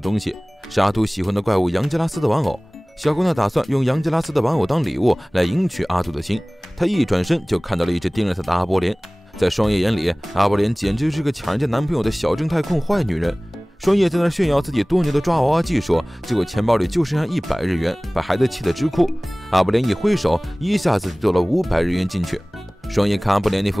东西，是阿杜喜欢的怪物杨吉拉斯的玩偶。小姑娘打算用杨吉拉斯的玩偶当礼物来赢取阿杜的心。她一转身就看到了一直盯着她的阿波连。在双叶眼里，阿波连简直是个抢人家男朋友的小正太控坏女人。双叶在那炫耀自己多牛的抓娃娃技术，结果钱包里就剩下一百日元，把孩子气得直哭。阿波连一挥手，一下子就丢了五百日元进去。双叶看阿波连那副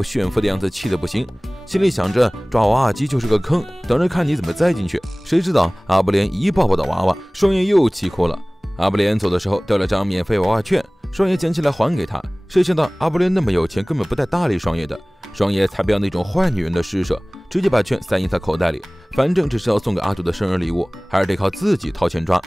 炫富的样子，气得不行，心里想着抓娃娃机就是个坑，等着看你怎么栽进去。谁知道阿波连一抱抱的娃娃，双叶又气哭了。阿布连走的时候掉了张免费娃娃券，双爷捡起来还给他。谁想到阿布连那么有钱，根本不带搭理双爷的。双爷才不要那种坏女人的施舍，直接把券塞进他口袋里。反正这是要送给阿杜的生日礼物，还是得靠自己掏钱抓。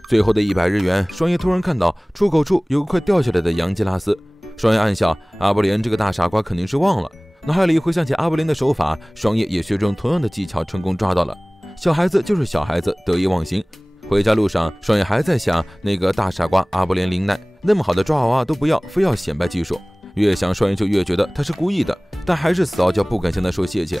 最后的一百日元，双爷突然看到出口处有个快掉下来的杨吉拉斯，双爷暗笑：阿布连这个大傻瓜肯定是忘了。脑海里回想起阿布连的手法，双叶也学中同样的技巧，成功抓到了。小孩子就是小孩子，得意忘形。回家路上，双爷还在想那个大傻瓜阿布连林奈，那么好的抓娃娃都不要，非要显摆技术。越想，双爷就越觉得他是故意的，但还是死傲娇，不敢向他说谢谢。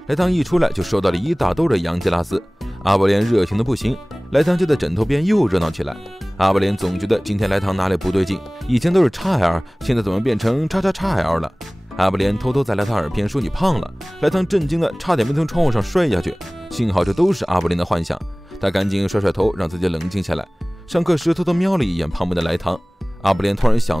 莱唐一出来就收到了一大兜的杨吉拉斯，阿布连热情的不行。莱唐就在枕头边又热闹起来。阿布连总觉得今天莱唐哪里不对劲，以前都是叉 L，现在怎么变成叉叉叉 L 了？阿布连偷偷在莱唐耳边说：“你胖了。”莱唐震惊的差点没从窗户上摔下去，幸好这都是阿布连的幻想。他赶紧甩甩头，让自己冷静下来。上课时偷偷瞄了一眼旁边的莱唐，阿布连突然想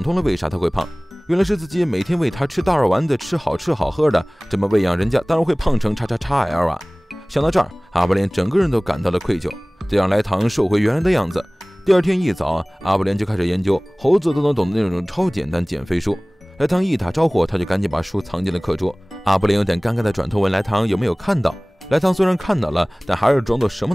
通了，为啥他会胖？原来是自己每天喂他吃大肉丸子，吃好吃好喝的，这么喂养人家，当然会胖成叉叉叉 L 啊！想到这儿，阿布连整个人都感到了愧疚，得让莱唐瘦回原来的样子。第二天一早，阿布连就开始研究猴子都能懂的那种超简单减肥书。莱唐一打招呼，他就赶紧把书藏进了课桌。阿布连有点尴尬的转头问莱唐有没有看到。莱唐虽然看到了，但还是装作什么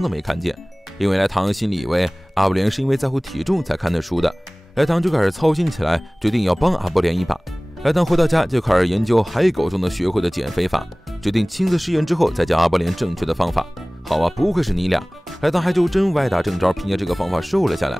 都没看见，因为莱唐心里以为阿布连是因为在乎体重才看的书的。莱唐就开始操心起来，决定要帮阿波连一把。莱唐回到家就开始研究海狗中的学会的减肥法，决定亲自试验之后再教阿波连正确的方法。好啊，不愧是你俩！莱唐还就真歪打正着，凭借这个方法瘦了下来。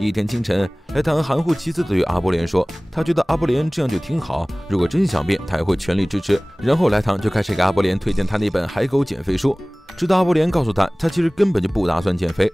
一天清晨，莱唐含糊其辞地对阿波连说：“他觉得阿波连这样就挺好，如果真想变，他也会全力支持。”然后莱唐就开始给阿波连推荐他那本《海狗减肥书》，直到阿波连告诉他，他其实根本就不打算减肥。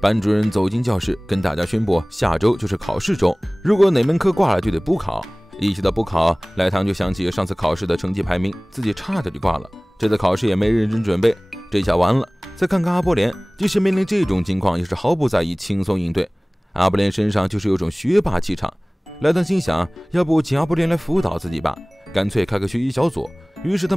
班主任走进教室，跟大家宣布，下周就是考试周，如果哪门课挂了，就得补考。一提到补考，莱唐就想起上次考试的成绩排名，自己差点就挂了。这次考试也没认真准备，这下完了。再看看阿波连，即使面临这种情况，也是毫不在意，轻松应对。阿布连身上就是有种学霸气场。莱唐心想，要不请阿布连来辅导自己吧，干脆开个学习小组。于是他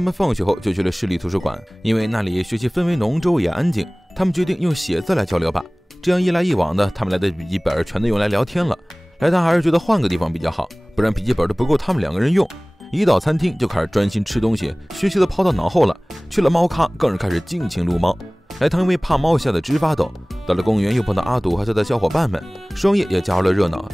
们放学后就去了市立图书馆，因为那里学习氛围浓，周围也安静。他们决定用写字来交流吧。这样一来一往的，他们来的笔记本全都用来聊天了。莱唐还是觉得换个地方比较好，不然笔记本都不够他们两个人用。一到餐厅就开始专心吃东西，学习都抛到脑后了。去了猫咖，更是开始尽情撸猫。莱唐因为怕猫吓得直发抖。到了公园又碰到阿堵和他的小伙伴们，双叶也加入了热闹，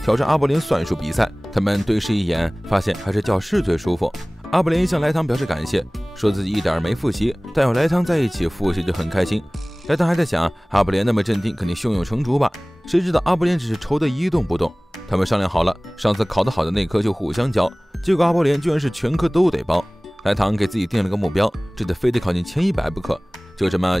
挑战阿波连算术比赛。他们对视一眼，发现还是教室最舒服。阿波连向莱唐表示感谢，说自己一点没复习，但有莱唐在一起复习就很开心。莱唐还在想，阿波连那么镇定，肯定胸有成竹吧？谁知道阿波连只是愁得一动不动。他们商量好了，上次考得好的那科就互相教。结果阿波连居然是全科都得包。莱唐给自己定了个目标，这得非得考进前一百不可。就这么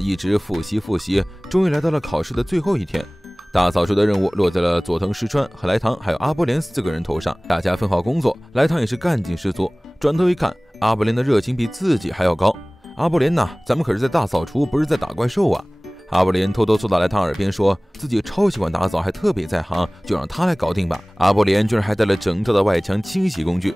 一直复习复习，终于来到了考试的最后一天。大扫除的任务落在了佐藤石川和来唐还有阿波连四个人头上。大家分好工作，来唐也是干劲十足。转头一看，阿波连的热情比自己还要高。阿波连呐，咱们可是在大扫除，不是在打怪兽啊！阿布连偷偷凑到莱唐耳边，说自己超喜欢打扫，还特别在行，就让他来搞定吧。阿布连居然还带了整套的外墙清洗工具。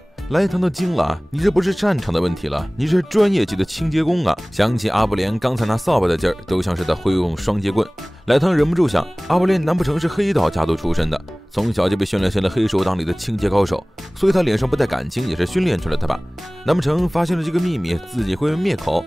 莱唐都惊了，你这不是擅长的问题了，你是专业级的清洁工啊！想起阿布连刚才拿扫把的劲儿，都像是在挥用双截棍。莱唐忍不住想，阿布连难不成是黑道家族出身的，从小就被训练成了黑手党里的清洁高手，所以他脸上不带感情也是训练出来的吧？难不成发现了这个秘密，自己会被灭口？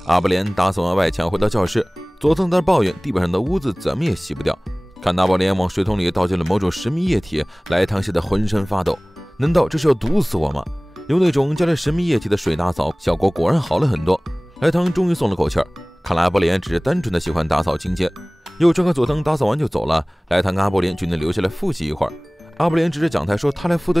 阿布连打扫完外墙，回到教室，佐藤在抱怨地板上的污渍怎么也洗不掉。看阿波连往水桶里倒进了某种神秘液体，莱唐吓得浑身发抖。难道这是要毒死我吗？用那种加了神秘液体的水打扫，效果果然好了很多。莱唐终于松了口气儿，看来阿波连只是单纯的喜欢打扫清洁。又川和佐藤打扫完就走了，莱唐跟阿波连只能留下来复习一会儿。阿波连指着讲台说：“他来负责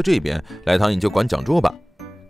这边，莱唐你就管讲桌吧。”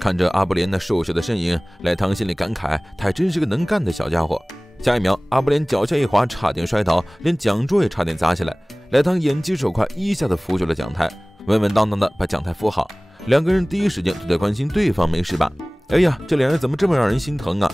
看着阿波连那瘦小的身影，莱唐心里感慨：他还真是个能干的小家伙。下一秒，阿布连脚下一滑，差点摔倒，连讲桌也差点砸起来。莱唐眼疾手快，一下子扶住了讲台。稳稳当当的把讲台扶好，两个人第一时间都在关心对方没事吧？哎呀，这两人怎么这么让人心疼啊？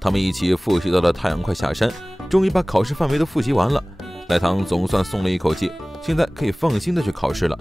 他们一起复习到了太阳快下山，终于把考试范围都复习完了。莱唐总算松了一口气，现在可以放心的去考试了。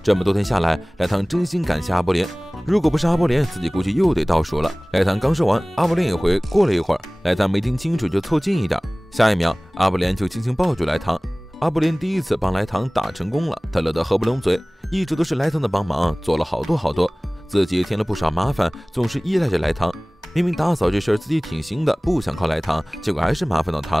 这么多天下来，莱唐真心感谢阿波连，如果不是阿波连，自己估计又得倒数了。莱唐刚说完，阿波连也回。过了一会儿，莱唐没听清楚就凑近一点，下一秒，阿波连就轻轻抱住莱唐。阿波连第一次帮莱唐打成功了，他乐得合不拢嘴。一直都是莱唐的帮忙，做了好多好多，自己添了不少麻烦，总是依赖着莱唐。明明打扫这事儿自己挺行的，不想靠莱唐，结果还是麻烦到他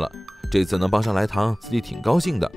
了。这次能帮上莱唐，自己挺高兴的。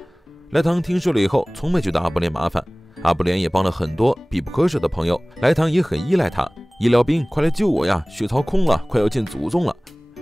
莱唐听说了以后，从没觉得阿波连麻烦。阿波连也帮了很多必不可少的朋友，莱唐也很依赖他。医疗兵，快来救我呀！血槽空了，快要见祖宗了。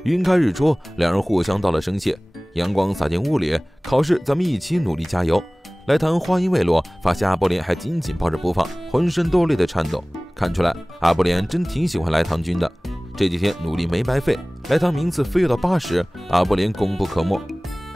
云开日出，两人互相道了声谢。阳光洒进屋里，考试咱们一起努力加油。莱唐话音未落，发现阿波连还紧紧抱着不放，浑身都累得颤抖。看出来阿波连真挺喜欢莱唐君的，这几天努力没白费。莱唐名次飞跃到八十，阿波连功不可没。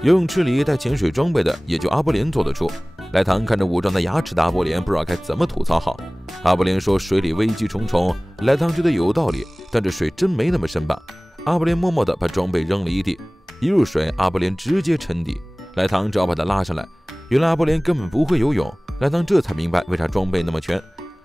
游泳池里带潜水装备的也就阿波连做得出。莱唐看着武装的牙齿的阿波连，不知道该怎么吐槽好。阿波连说水里危机重重，莱唐觉得有道理，但这水真没那么深吧？阿波连默默地把装备扔了一地。一入水，阿波连直接沉底，莱唐只好把他拉上来。原来阿波连根本不会游泳，莱唐这才明白为啥装备那么全。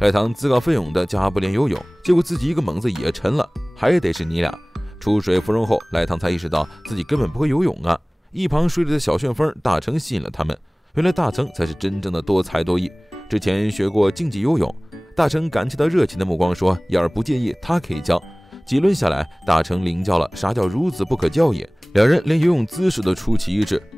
莱唐自告奋勇的教阿波连游泳，结果自己一个猛子也沉了。还得是你俩出水芙蓉后，莱唐才意识到自己根本不会游泳啊！一旁水里的小旋风大成吸引了他们。原来大成才是真正的多才多艺，之前学过竞技游泳。大成感激他热情的目光说：“燕儿不介意，他可以教。”几轮下来，大成领教了啥叫孺子不可教也。两人连游泳姿势都出奇一致，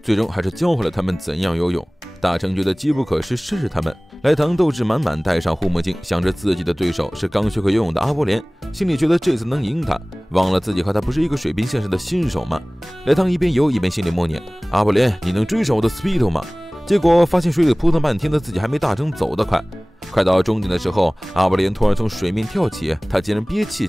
最终还是教会了他们怎样游泳。大成觉得机不可失，试试他们。莱唐斗志满满，戴上护目镜，想着自己的对手是刚学会游泳的阿波连，心里觉得这次能赢他，忘了自己和他不是一个水平线上的新手吗？莱唐一边游一边心里默念：“阿波连，你能追上我的 speed 吗？”结果发现水里扑腾半天的自己还没大成走得快。快到终点的时候，阿波连突然从水面跳起，他竟然憋气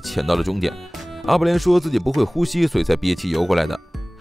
潜到了终点。阿波连说自己不会呼吸，所以才憋气游过来的。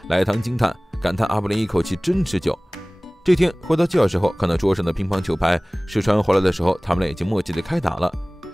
莱唐惊叹，感叹阿波连一口气真持久。这天回到教室后，看到桌上的乒乓球拍，石川回来的时候，他们俩已经默契的开打了。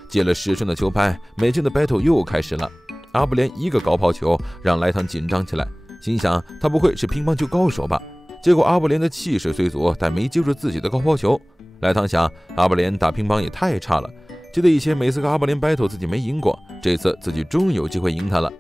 接了石川的球拍，美俊的 battle 又开始了。阿布连一个高抛球，让莱唐紧张起来，心想他不会是乒乓球高手吧？结果阿布连的气势虽足，但没接住自己的高抛球。莱唐想，阿布连打乒乓也太差了。记得以前每次和阿布连 battle 自己没赢过，这次自己终于有机会赢他了。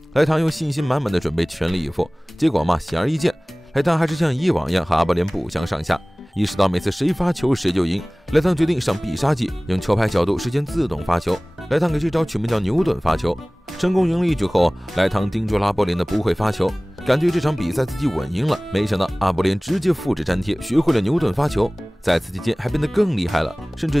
莱唐又信心满满的准备全力以赴，结果嘛，显而易见。莱唐还是像以往一样和阿波连不相上下。意识到每次谁发球谁就赢，莱唐决定上必杀技，用球拍角度实现自动发球。莱唐给这招取名叫牛顿发球。成功赢了一局后，莱唐盯住阿波连的不会发球，感觉这场比赛自己稳赢了。没想到阿波连直接复制粘贴，学会了牛顿发球，在此期间还变得更厉害了，甚至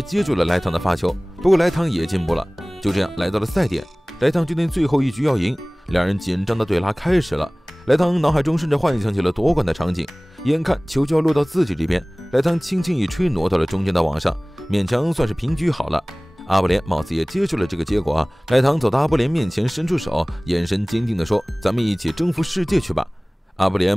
接住了莱唐的发球。不过莱唐也进步了。就这样来到了赛点，莱唐决定最后一局要赢，两人紧张的对拉开始了。莱唐脑海中甚至幻想起了夺冠的场景，眼看球就要落到自己这边，莱唐轻轻一吹，挪到了中间的网上，勉强算是平局好了。阿布连貌似也接受了这个结果啊，莱唐走到阿布连面前，伸出手，眼神坚定地说：“咱们一起征服世界去吧。”阿布连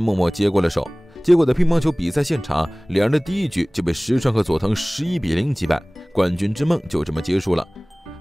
默默接过了手。结果在乒乓球比赛现场，两人的第一局就被石川和佐藤十一比零击败，冠军之梦就这么结束了。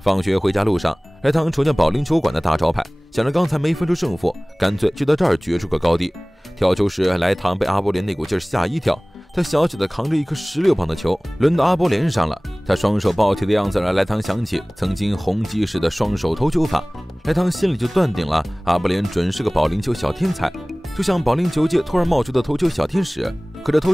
放学回家路上，莱唐瞅见保龄球馆的大招牌，想着刚才没分出胜负，干脆就到这儿决出个高低。跳球时，莱唐被阿波连那股劲吓一跳，他小小的扛着一颗十六磅的球，轮到阿波连上了。他双手抱起的样子让莱唐想起曾经红极时的双手投球法，莱唐心里就断定了阿波连准是个保龄球小天才，就像保龄球界突然冒出的投球小天使。可这投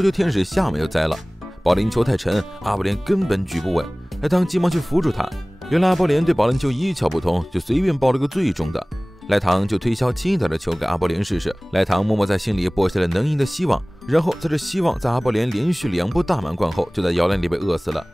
球天使下面又栽了，保龄球太沉，阿波连根本举不稳。莱唐急忙去扶住他。原来阿波连对保龄球一窍不通，就随便抱了个最重的。莱唐就推销轻一点的球给阿波连试试。莱唐默默在心里播下了能赢的希望，然后在这希望在阿波连连续两波大满贯后，就在摇篮里被饿死了。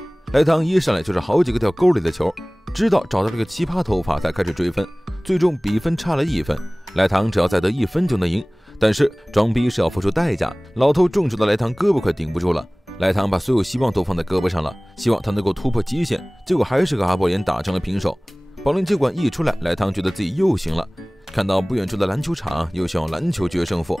莱唐一上来就是好几个掉沟里的球，知道找到这个奇葩头发才开始追分，最终比分差了一分。莱唐只要再得一分就能赢，但是装逼是要付出代价。老头重手的莱唐胳膊快顶不住了。莱唐把所有希望都放在胳膊上了，希望他能够突破极限，结果还是和阿波连打成了平手。保龄球馆一出来，莱唐觉得自己又行了。看到不远处的篮球场，又想用篮球决胜负。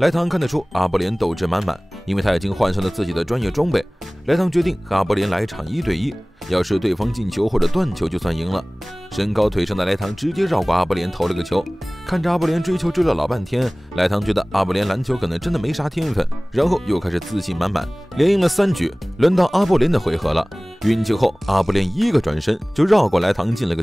莱唐看得出阿波连斗志满满，因为他已经换上了自己的专业装备。莱唐决定和阿波连来一场一对一，要是对方进球或者断球，就算赢了。身高腿长的莱唐直接绕过阿波连投了个球，看着阿布连追球追了老半天，莱唐觉得阿布连篮球可能真的没啥天分，然后又开始自信满满，连赢了三局。轮到阿布连的回合了，运球后阿布连一个转身就绕过莱唐进了个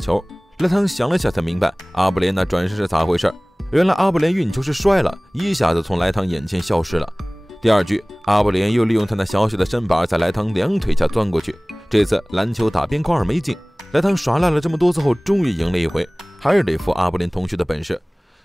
球。莱唐想了下才明白阿布连那转身是咋回事，原来阿布连运球是摔了一下子从莱唐眼前消失了。第二局阿布连又利用他那小小的身板在莱唐两腿下钻过去，这次篮球打边框儿没进。莱唐耍赖了这么多次后，终于赢了一回，还是得服阿布连同学的本事。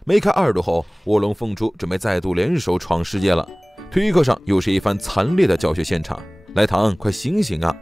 梅开二度后，卧龙凤雏准备再度联手闯世界了。体育课上又是一番惨烈的教学现场。莱唐，快醒醒啊！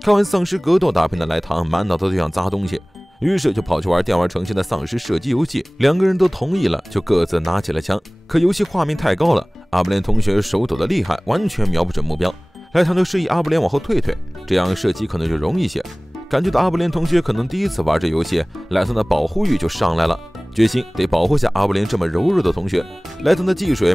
看完丧尸格斗大片的莱唐，满脑子都想砸东西，于是就跑去玩电玩呈现的丧尸射击游戏。两个人都同意了，就各自拿起了枪。可游戏画面太高了，阿布连同学手抖的厉害，完全瞄不准目标。莱唐就示意阿布连往后退退，这样射击可能就容易些。感觉到阿布连同学可能第一次玩这游戏，莱特的保护欲就上来了，决心得保护下阿布连这么柔弱的同学。莱特的技术也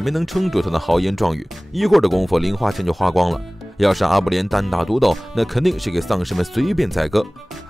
没能撑住他的豪言壮语，一会儿的功夫零花钱就花光了。要是阿布连单打独斗，那肯定是给丧尸们随便宰割。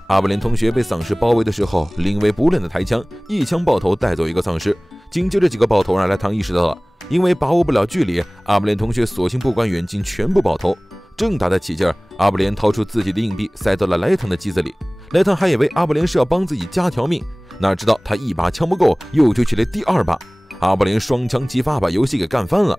阿布连同学被丧尸包围的时候，临危不乱的抬枪，一枪爆头带走一个丧尸。紧接着几个爆头让莱唐意识到了，因为把握不了距离，阿布连同学索性不管远近，全部爆头。正打得起劲儿，阿布连掏出自己的硬币塞到了莱唐的机子里。莱唐还以为阿布连是要帮自己加条命，哪知道他一把枪不够，又举起了第二把。阿布连双枪齐发，把游戏给干翻了。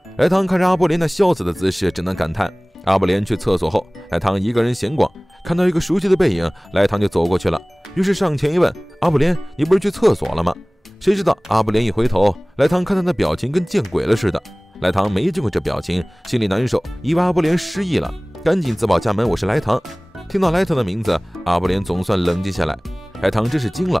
莱唐看着阿布连那潇洒的姿势，只能感叹。阿布连去厕所后，莱唐一个人闲逛，看到一个熟悉的背影，莱唐就走过去了。于是上前一问：“阿布连，你不是去厕所了吗？”谁知道阿布连一回头，莱唐看他的表情跟见鬼了似的。莱唐没见过这表情，心里难受，以为阿布连失忆了。赶紧自报家门，我是莱唐。听到莱唐的名字，阿布连总算冷静下来。莱唐真是惊了，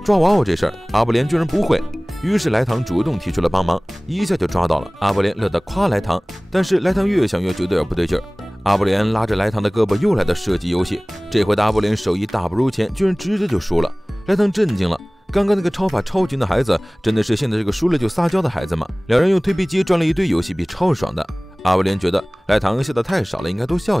抓娃娃这事儿，阿布连居然不会。于是莱唐主动提出了帮忙，一下就抓到了。阿布连乐得夸莱唐，但是莱唐越想越觉得有点不对劲儿。阿布连拉着莱唐的胳膊，又来到射击游戏。这回的阿布连手艺大不如前，居然直接就输了。莱唐震惊了，刚刚那个超法超群的孩子，真的是现在这个输了就撒娇的孩子吗？两人用推币机转了一堆游戏币，超爽的。阿波连觉得莱唐笑的太少了，应该多笑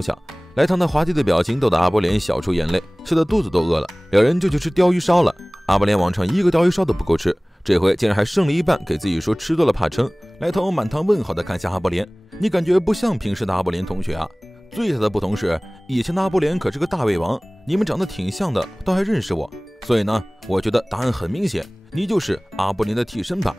笑。莱唐那滑稽的表情逗得阿波连笑出眼泪，笑得肚子都饿了。两人就去吃鲷鱼烧了。阿波连往常一个鲷鱼烧都不够吃。这回竟然还剩了一半，给自己说吃多了怕撑。莱唐满堂问号的看向阿波连，你感觉不像平时的阿波连同学啊？最大的不同是，以前的阿波连可是个大胃王，你们长得挺像的，倒还认识我。所以呢，我觉得答案很明显，你就是阿波连的替身吧。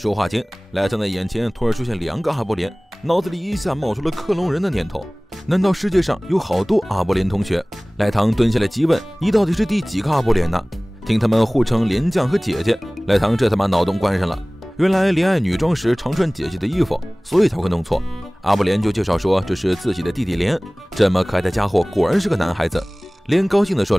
说话间，莱唐的眼前突然出现两个阿波连，脑子里一下冒出了克隆人的念头。难道世界上有好多阿波连同学？莱唐蹲下来急问，你到底是第几个阿波连呢？听他们互称连将和姐姐，莱唐这他妈脑洞关上了。原来恋爱女装时常穿姐姐的衣服，所以才会弄错。阿布连就介绍说这是自己的弟弟连，这么可爱的家伙果然是个男孩子。连高兴地说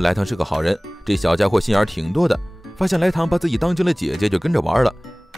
莱唐是个好人，这小家伙心眼挺多的。发现莱唐把自己当成了姐姐，就跟着玩了。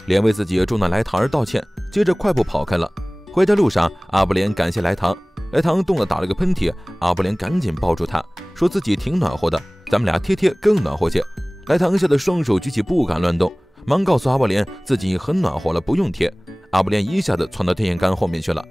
连为自己捉弄莱唐而道歉，接着快步跑开了。回家路上，阿布连感谢莱唐，莱唐冻了打了个喷嚏，阿布连赶紧抱住他，说自己挺暖和的，咱们俩贴贴更暖和些。莱唐吓得双手举起不敢乱动，忙告诉阿布连自己很暖和了，不用贴。阿布连一下子窜到电线杆后面去了。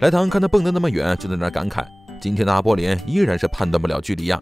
莱唐看他蹦得那么远，就在那感慨：今天的阿波连依然是判断不了距离呀。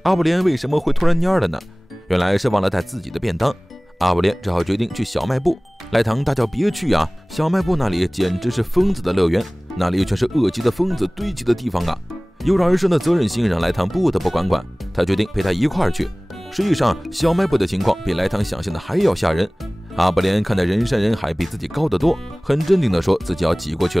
阿布连为什么会突然蔫了呢？原来是忘了带自己的便当。阿布连只好决定去小卖部。莱唐大叫：别去啊！小卖部那里简直是疯子的乐园，那里全是恶极的疯子堆积的地方啊！油然而生的责任心让莱唐不得不管管，他决定陪他一块儿去。实际上，小卖部的情况比莱唐想象的还要吓人。阿布连看的人山人海，比自己高得多，很镇定地说自己要挤过去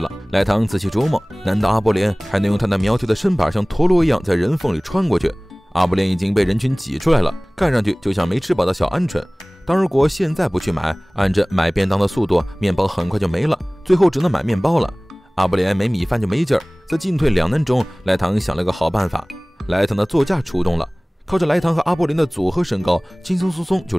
了。莱唐仔细琢磨，难道阿布连还能用他那苗条的身板像陀螺一样在人缝里穿过去？阿布连已经被人群挤出来了，看上去就像没吃饱的小鹌鹑。当如果现在不去买，按着买便当的速度，面包很快就没了，最后只能买面包了。阿布连没米饭就没劲儿，在进退两难中，莱唐想了个好办法。莱唐的座驾出动了。靠着莱唐和阿布连的组合身高，轻轻松松就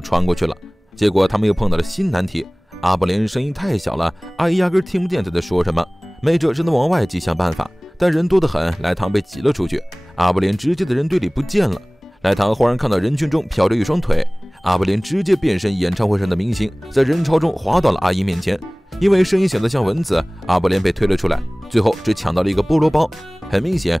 穿过去了。结果他们又碰到了新难题。阿布连声音太小了，阿姨压根听不见他在说什么。没辙，只能往外挤想办法。但人多得很，莱唐被挤了出去。阿布连直接在人堆里不见了。莱唐忽然看到人群中飘着一双腿，阿波连直接变身演唱会上的明星，在人潮中滑到了阿姨面前。因为声音显得像蚊子，阿波连被推了出来，最后只抢到了一个菠萝包。很明显，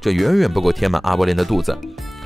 这远远不够填满阿波连的肚子。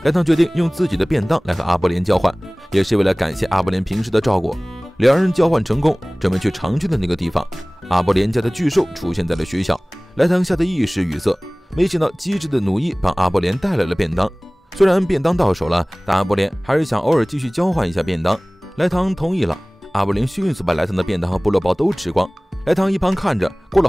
莱唐决定用自己的便当来和阿波连交换，也是为了感谢阿波连平时的照顾。两人交换成功，准备去常去的那个地方。阿波连家的巨兽出现在了学校，莱唐吓得一时语塞。没想到机智的努伊帮阿波连带来了便当。虽然便当到手了，但阿波连还是想偶尔继续交换一下便当。莱唐同意了。阿波连迅速把莱唐的便当和菠萝包都吃光。莱唐一旁看着，过了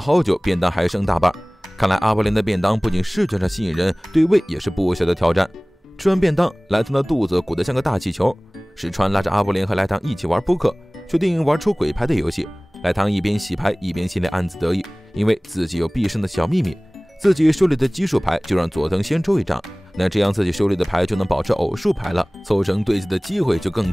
好久，便当还剩大半。看来阿波连的便当不仅视觉上吸引人，对胃也是不小的挑战。吃完便当，莱唐的肚子鼓得像个大气球。石川拉着阿波连和莱唐一起玩扑克，决定玩出鬼牌的游戏。莱唐一边洗牌，一边心里暗自得意，因为自己有必胜的小秘密。自己手里的奇数牌就让佐藤先抽一张，那这样自己手里的牌就能保持偶数牌了，凑成对子的机会就更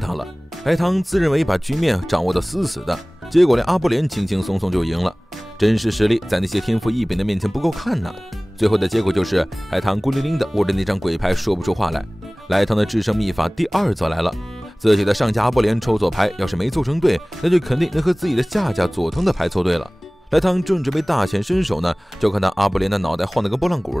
大了。莱唐自认为把局面掌握得死死的，结果连阿波连轻轻松松就赢了。真实实力在那些天赋异禀的面前不够看呢。最后的结果就是，莱唐孤零零的握着那张鬼牌，说不出话来。莱唐的制胜秘法第二则来了，自己的上家阿波连抽左牌，要是没凑成对，那就肯定能和自己的下家佐藤的牌凑对了。莱唐正准备大显身手呢，就看到阿布连的脑袋晃得跟拨浪鼓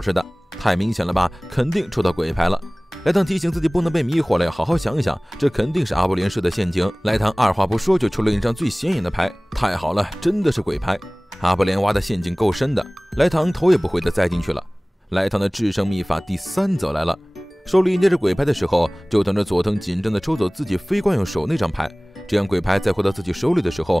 似的，太明显了吧？肯定抽到鬼牌了。莱唐提醒自己不能被迷惑了，要好好想一想，这肯定是阿布连设的陷阱。莱唐二话不说就抽了一张最显眼的牌，太好了，真的是鬼牌。阿布连挖的陷阱够深的，莱唐头也不回的栽进去了。莱唐的制胜秘法第三则来了，手里捏着鬼牌的时候，就等着佐藤紧张的抽走自己非惯用手那张牌，这样鬼牌再回到自己手里的时候，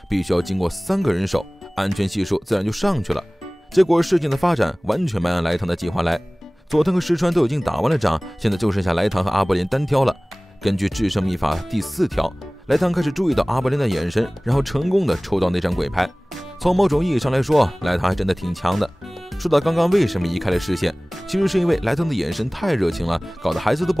必须要经过三个人手，安全系数自然就上去了。结果事情的发展完全没按莱唐的计划来，佐藤和石川都已经打完了仗，现在就剩下莱唐和阿波连单挑了。根据制胜秘法第四条，莱唐开始注意到阿波连的眼神，然后成功的抽到那张鬼牌。从某种意义上来说，莱唐还真的挺强的。说到刚刚为什么移开了视线，其实是因为莱唐的眼神太热情了，搞得孩子都不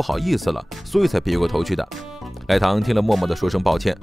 好意思了，所以才别过头去的。莱唐听了，默默地说声抱歉。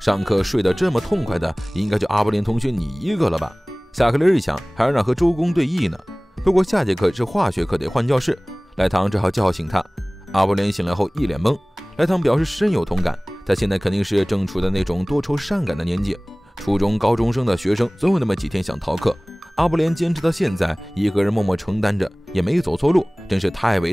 上课睡得这么痛快的，应该就阿波连同学你一个了吧？下课铃一响，还要让和周公对弈呢。不过下节课是化学课，得换教室。莱唐只好叫醒他。阿波连醒来后一脸懵。莱唐表示深有同感，他现在肯定是正处在那种多愁善感的年纪。初中、高中生的学生总有那么几天想逃课。阿布连坚持到现在，一个人默默承担着，也没走错路，真是太伟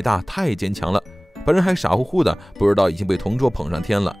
大、太坚强了。本人还傻乎乎的，不知道已经被同桌捧上天了。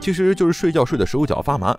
其实就是睡觉睡得手脚发麻。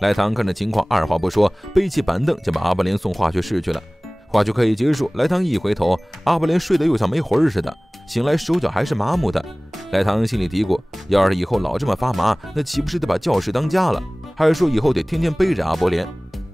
莱唐看着情况，二话不说，背起板凳就把阿布连送化学室去了。化学课一结束，莱唐一回头，阿布连睡得又像没魂似的，醒来手脚还是麻木的。莱唐心里嘀咕：要是以后老这么发麻，那岂不是得把教室当家了？还是说以后得天天背着阿波连。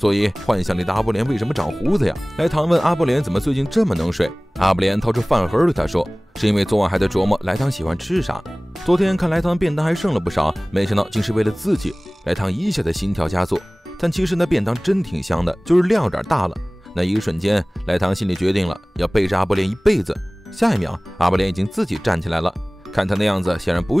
所以幻想里的阿波连为什么长胡子呀？莱唐问阿波连怎么最近这么能睡。阿波连掏出饭盒对他说：“是因为昨晚还在琢磨莱唐喜欢吃啥。昨天看莱唐便当还剩了不少，没想到竟是为了自己。”莱唐一下子心跳加速。但其实那便当真挺香的，就是量有点大了。那一瞬间，莱唐心里决定了要背着阿波连一辈子。下一秒，阿波连已经自己站起来了。看他那样子，显然不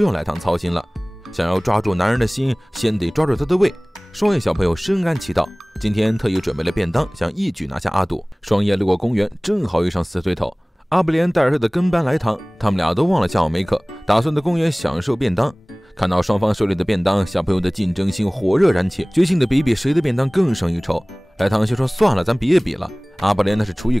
用莱唐操心了。想要抓住男人的心，先得抓住他的胃。双叶小朋友深谙其道，今天特意准备了便当，想一举拿下阿杜。双叶路过公园，正好遇上死对头阿布连带着他的跟班来唐，他们俩都忘了下午没课，打算在公园享受便当。看到双方手里的便当，小朋友的竞争心火热燃起，决心的比比谁的便当更胜一筹。来唐就说：“算了，咱别比了。”阿布连那是厨艺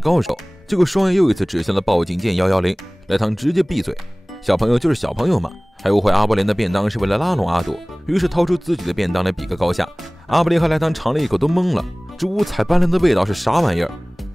高手。结果双叶又一次指向了报警键幺幺零，来唐直接闭嘴。小朋友就是小朋友嘛。还误会阿波连的便当是为了拉拢阿杜，于是掏出自己的便当来比个高下。阿波连和莱唐尝了一口都懵了，这五彩斑斓的味道是啥玩意儿？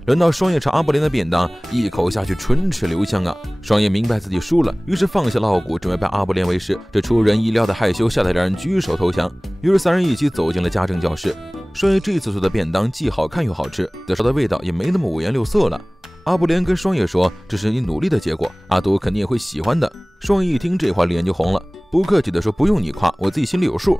轮到双叶尝阿波连的便当，一口下去唇齿留香啊！双叶明白自己输了，于是放下了傲骨，准备拜阿波连为师。这出人意料的害羞吓得两人举手投降。于是三人一起走进了家政教室。双叶这次做的便当既好看又好吃，得到的味道也没那么五颜六色了。阿布连跟双叶说：“这是你努力的结果，阿杜肯定也会喜欢的。”双叶一听这话，脸就红了，不客气的说：“不用你夸，我自己心里有数。”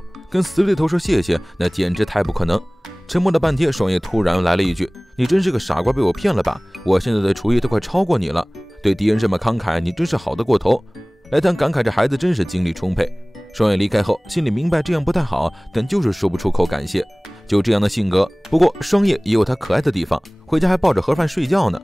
跟死对头说谢谢，那简直太不可能。沉默了半天，双叶突然来了一句：“你真是个傻瓜，被我骗了吧？我现在的厨艺都快超过你了，对敌人这么慷慨，你真是好的过头。”莱唐感慨这孩子真是精力充沛。双叶离开后，心里明白这样不太好，但就是说不出口感谢。就这样的性格，不过双叶也有他可爱的地方，回家还抱着盒饭睡觉呢。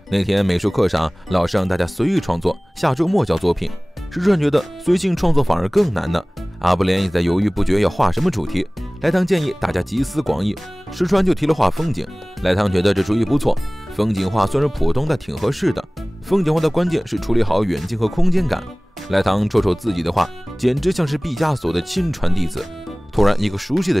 那天美术课上，老师让大家随意创作，下周末交作品。石川觉得随性创作反而更难呢。阿布连也在犹豫不决要画什么主题。莱唐建议大家集思广益，石川就提了画风景。莱唐觉得这主意不错，风景画虽然普通，但挺合适的。风景画的关键是处理好远近和空间感。莱唐瞅瞅自己的画，简直像是毕加索的亲传弟子。突然，一个熟悉的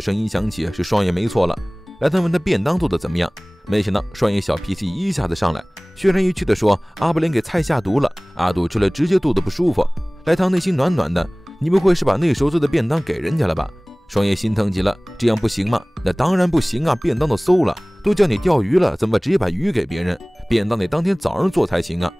声音响起，是双叶没错了。莱唐问他便当做的怎么样，没想到双叶小脾气一下子上来。血然一去的说：“阿布连给菜下毒了，阿杜吃了直接肚子不舒服。”莱唐内心暖暖的，你不会是把那时候做的便当给人家了吧？双叶心疼极了，这样不行吗？那当然不行啊！便当都馊了，都叫你钓鱼了，怎么直接把鱼给别人？便当得当天早上做才行啊！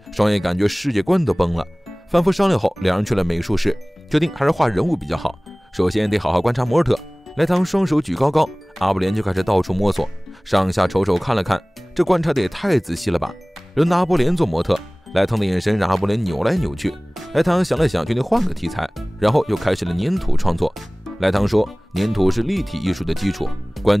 双叶感觉世界观都崩了。反复商量后，两人去了美术室，决定还是画人物比较好。首先得好好观察模特。莱唐双手举高高，阿布连就开始到处摸索，上下瞅瞅看了看。这观察的也太仔细了吧！轮到阿波连做模特，莱唐的眼神让阿波连扭来扭去。莱唐想了想，决定换个题材，然后又开始了粘土创作。莱唐说，粘土是立体艺术的基础，关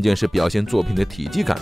键是表现作品的体积感。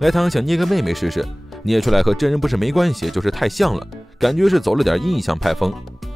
莱唐想捏个妹妹试试，捏出来和真人不是没关系，就是太像了，感觉是走了点印象派风。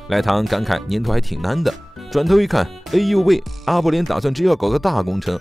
莱唐感慨粘土还挺难的，转头一看，哎呦喂，阿波连打算真要搞个大工程。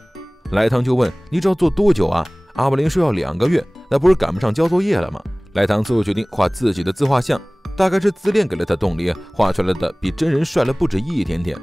莱唐就问：“你知道做多久啊？”阿波连说要两个月。那不是赶不上交作业了吗？莱唐最后决定画自己的自画像，大概是自恋给了他动力，画出来的比真人帅了不止一点点。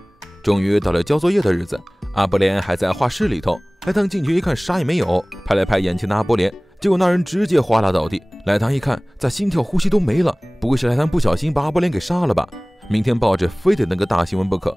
终于到了交作业的日子，阿波连还在画室里头。莱唐进去一看，啥也没有，拍了拍眼前的阿波连，结果那人直接哗啦倒地。莱唐一看，咋心跳呼吸都没了？不会是莱唐不小心把阿波连给杀了吧？明天报纸非得弄个大新闻不可。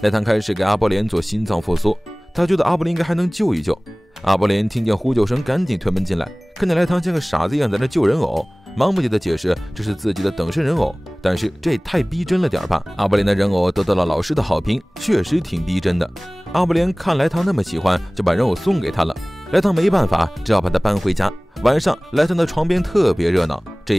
莱唐开始给阿波连做心脏复苏，他觉得阿波连应该还能救一救。阿波连听见呼救声，赶紧推门进来，看见莱唐像个傻子一样在那救人偶，忙不迭的解释这是自己的等身人偶，但是这也太逼真了点吧？阿波连的人偶得到了老师的好评，确实挺逼真的。阿波连看莱唐那么喜欢，就把人偶送给他了。莱唐没办法，只好把他搬回家。晚上，莱唐的床边特别热闹，这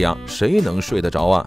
样谁能睡得着啊？